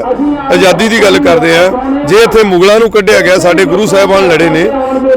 ਆਜ਼ਾਦੀ ਦੀ ਗੱਲ ਕਰਦੇ ਆ, ਜੇ ਇੱਥੇ ਮੁਗਲਾਂ ਨੂੰ ਕੱਢਿਆ ਗਿਆ, ਸਾਡੇ ਗੁਰੂ ਸਾਹਿਬਾਨ ਲੜੇ ਨੇ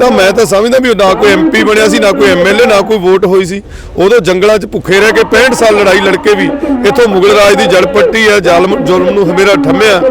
ਤਾਂ ਮੈਂ ਤਾਂ ਸਮਝਦਾ ਵੀ ਨਾ ਕੋਈ ਐਮਪੀ ਬਣਿਆ ਸੀ, ਨਾ ਕੋਈ ਐਮਐਲਏ ਨਾ ਕੋਈ ਵੋਟ ਹੋਈ ਸੀ। ਉਦੋਂ ਜੰਗਲਾਂ 'ਚ ਭੁੱਖੇ ਰਹਿ ਕੇ 65 ਸਾਲ ਲੜਾਈ ਲੜ ਕੇ ਵੀ ਇੱਥੋਂ ਮੁਗਲ ਰਾਜ ਦੀ ਜੜ ਪੱਟੀ ਹੈ ਜ਼ਾਲਮ, ਜ਼ੁਲਮ ਨੂੰ ਹਮੇਰਾ ਠੰਮਿਆ।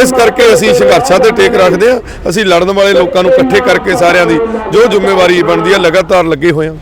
ਇਸ ਕਰਕੇ ਅਸੀਂ ਸੰਘਰਸ਼ਾਂ ਤੇ ਟੇਕ ਰੱਖਦੇ ਆ ਅਸੀਂ ਲੜਨ ਵਾਲੇ ਲੋਕਾਂ ਨੂੰ ਇਕੱਠੇ ਕਰਕੇ ਸਾਰਿਆਂ ਦੀ ਜੋ ਜ਼ਿੰਮੇਵਾਰੀ ਬਣਦੀ ਹੈ ਲਗਾਤਾਰ ਲੱਗੇ ਹੋਏ ਆ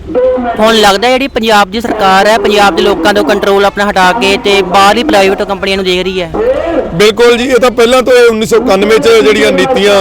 ਹੁਣ ਲੱਗਦਾ ਜਿਹੜੀ ਪੰਜਾਬ ਦੀ ਸਰਕਾਰ ਹੈ, ਪੰਜਾਬ ਦੇ ਲੋਕਾਂ ਤੋਂ ਕੰਟਰੋਲ ਆਪਣਾ ਹਟਾ ਕੇ ਤੇ ਬਾਹਰ ਹੀ ਪ੍ਰਾਈਵੇਟ ਕੰਪਨੀਆਂ ਨੂੰ ਦੇਖ ਰਹੀ ਹੈ। ਬਿਲਕੁਲ ਜੀ, ਇਹ ਤਾਂ ਪਹਿਲਾਂ ਤੋਂ ਇਹ 1991 ਚ ਜਿਹੜੀਆਂ ਨੀਤੀਆਂ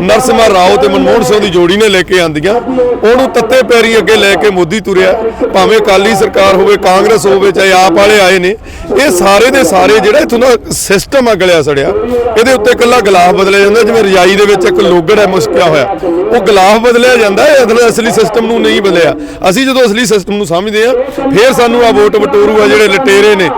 ਨਰਸਿਮਹਾ ਰਾਓ ਤੇ ਮਨਮੋਹਨ ਸਿੰਘ ਦੀ ਜੋੜੀ ਨੇ ਲੈ ਕੇ ਆਂਦੀਆਂ, ਉਹਨੂੰ ਤੱਤੇ ਪੈਰੀ ਅੱਗੇ ਲੈ ਕੇ ਮੋਦੀ ਤੁਰਿਆ, ਭਾਵੇਂ ਅਕਾਲੀ ਸਰਕਾਰ ਹੋਵੇ, ਕਾਂਗਰਸ ਹੋਵੇ, ਚਾਹੇ ਆਪ ਵਾਲੇ ਆਏ ਨੇ, ਇਹ ਸਾਰੇ ਦੇ ਸਾਰੇ ਜਿਹੜਾ ਇਥੋਂ ਦਾ ਸਿਸਟਮ ਆ ਗਲਿਆ ਸੜਿਆ, ਇਹਦੇ ਉੱਤੇ ਇਕੱਲਾ ਗਲਾਫ ਬਦਲਿਆ ਜਾਂਦਾ, ਜਿਵੇਂ ਰਜਾਈ ਦੇ ਵਿੱਚ ਇੱਕ ਲੋਗੜ ਹੈ ਮੁਸਕਿਆ ਹੋਇਆ, ਉਹ ਗਲਾਫ ਬਦਲਿਆ ਜਾਂਦਾ ਹੈ ਅਸਲ ਅਸਲੀ ਸਿਸਟਮ ਨੂੰ ਨਹੀਂ ਬਦਲਿਆ। ਅਸੀਂ ਜਦੋਂ ਅਸਲੀ ਸਿਸਟਮ ਨੂੰ ਸਮਝਦੇ ਆ ਫੇਰ ਸਾਨੂੰ ਆ ਵੋਟ ਵਟੋਰੂ ਆ ਜਿਹੜੇ ਲਟੇਰੇ ਨੇ,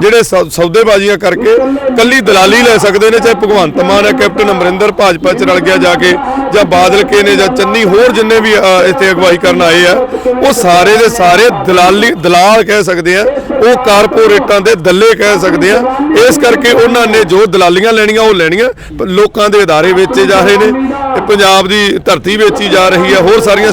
ਜਿਹੜੇ ਸੌਦੇਬਾਜ਼ੀਆਂ ਕਰਕੇ ਕੱਲੀ ਦਲਾਲੀ ਲੈ ਸਕਦੇ ਨੇ, ਚਾਹੇ ਭਗਵੰਤ ਮਾਨ ਹੈ, ਕੈਪਟਨ ਅਮਰਿੰਦਰ ਭਾਜਪਾ ਚ ਰਲ ਗਿਆ ਜਾ ਕੇ, ਜਾਂ ਬਾਦਲ ਕੇ ਨੇ, ਜਾਂ ਚੰਨੀ ਹੋਰ ਜਿੰਨੇ ਵੀ ਇੱਥੇ ਅਗਵਾਈ ਕਰਨ ਆਏ ਆ, ਉਹ ਸਾਰੇ ਦੇ ਸਾਰੇ ਦਲਾਲੀ, ਦਲਾਲ ਕਹਿ ਸਕਦੇ ਆ, ਉਹ ਕਾਰਪੋਰੇਟਾਂ ਦੇ ਦੱਲੇ ਕਹਿ ਸਕਦੇ ਆ। ਇਸ ਕਰਕੇ ਉਹਨਾਂ ਨੇ ਜੋ ਦਲਾਲੀਆਂ ਲੈਣੀਆਂ, ਉਹ ਲੈਣੀਆਂ, ਲੋਕਾਂ ਦੇ ਅਦਾਰੇ ਵੇਚੇ ਜਾ ਰਹੇ ਨੇ। ਪੰਜਾਬ ਦੀ ਧਰਤੀ ਵੇਚੀ ਜਾ ਰਹੀ ਹੈ। ਹੋਰ ਸਾਰੀਆਂ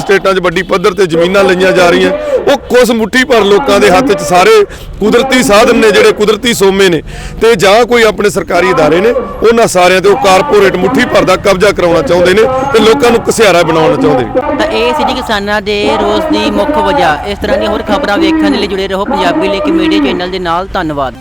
ਸਟੇਟਾਂ 'ਚ ਵੱਡੀ ਪੱਧਰ ਤੇ ਜ਼ਮੀਨਾਂ ਲਈਆਂ ਜਾ ਰਹੀਆਂ। ਉਹ ਕੁਸ ਮੁੱਠੀ ਭਰ ਲੋਕਾਂ ਦੇ ਹੱਥ 'ਚ ਸਾਰੇ ਕੁਦਰਤੀ ਸਾਧਨ ਨੇ ਜਿਹੜੇ ਕੁਦਰਤੀ ਸੋਮੇ ਨੇ। ਤੇ ਜਾਂ ਕੋਈ ਆਪਣੇ ਸਰਕਾਰੀ ਅਦਾਰੇ ਨੇ, ਉਹਨਾਂ ਸਾਰਿਆਂ ਤੇ ਉਹ ਕਾਰਪੋਰੇਟ ਮੁੱਠੀ ਭਰ ਦਾ ਕਬਜ਼ਾ ਕਰਾਉਣਾ ਚਾਹੁੰਦੇ ਨੇ ਤੇ ਲੋਕਾਂ ਨੂੰ ਘਸਿਆਰਾ ਬਣਾਉਣਾ ਚਾਹੁੰਦੇ ਨੇ। ਤਾਂ ਇਹ ਸੀ ਜੀ ਕਿਸਾਨਾਂ ਦੇ ਰੋਸ ਦੀ ਮੁੱਖ ਵਜ੍ਹਾ। ਇਸ ਤਰ੍ਹਾਂ ਦੀਆਂ ਹੋਰ ਖਬਰਾਂ ਵੇਖਣ ਦੇ ਲਈ ਜੁੜੇ ਰਹੋ। ਪੰਜਾਬੀ ਲੇਕ ਮੀਡੀਆ ਚੈਨਲ ਦੇ ਨਾਲ ਧੰਨਵਾਦ।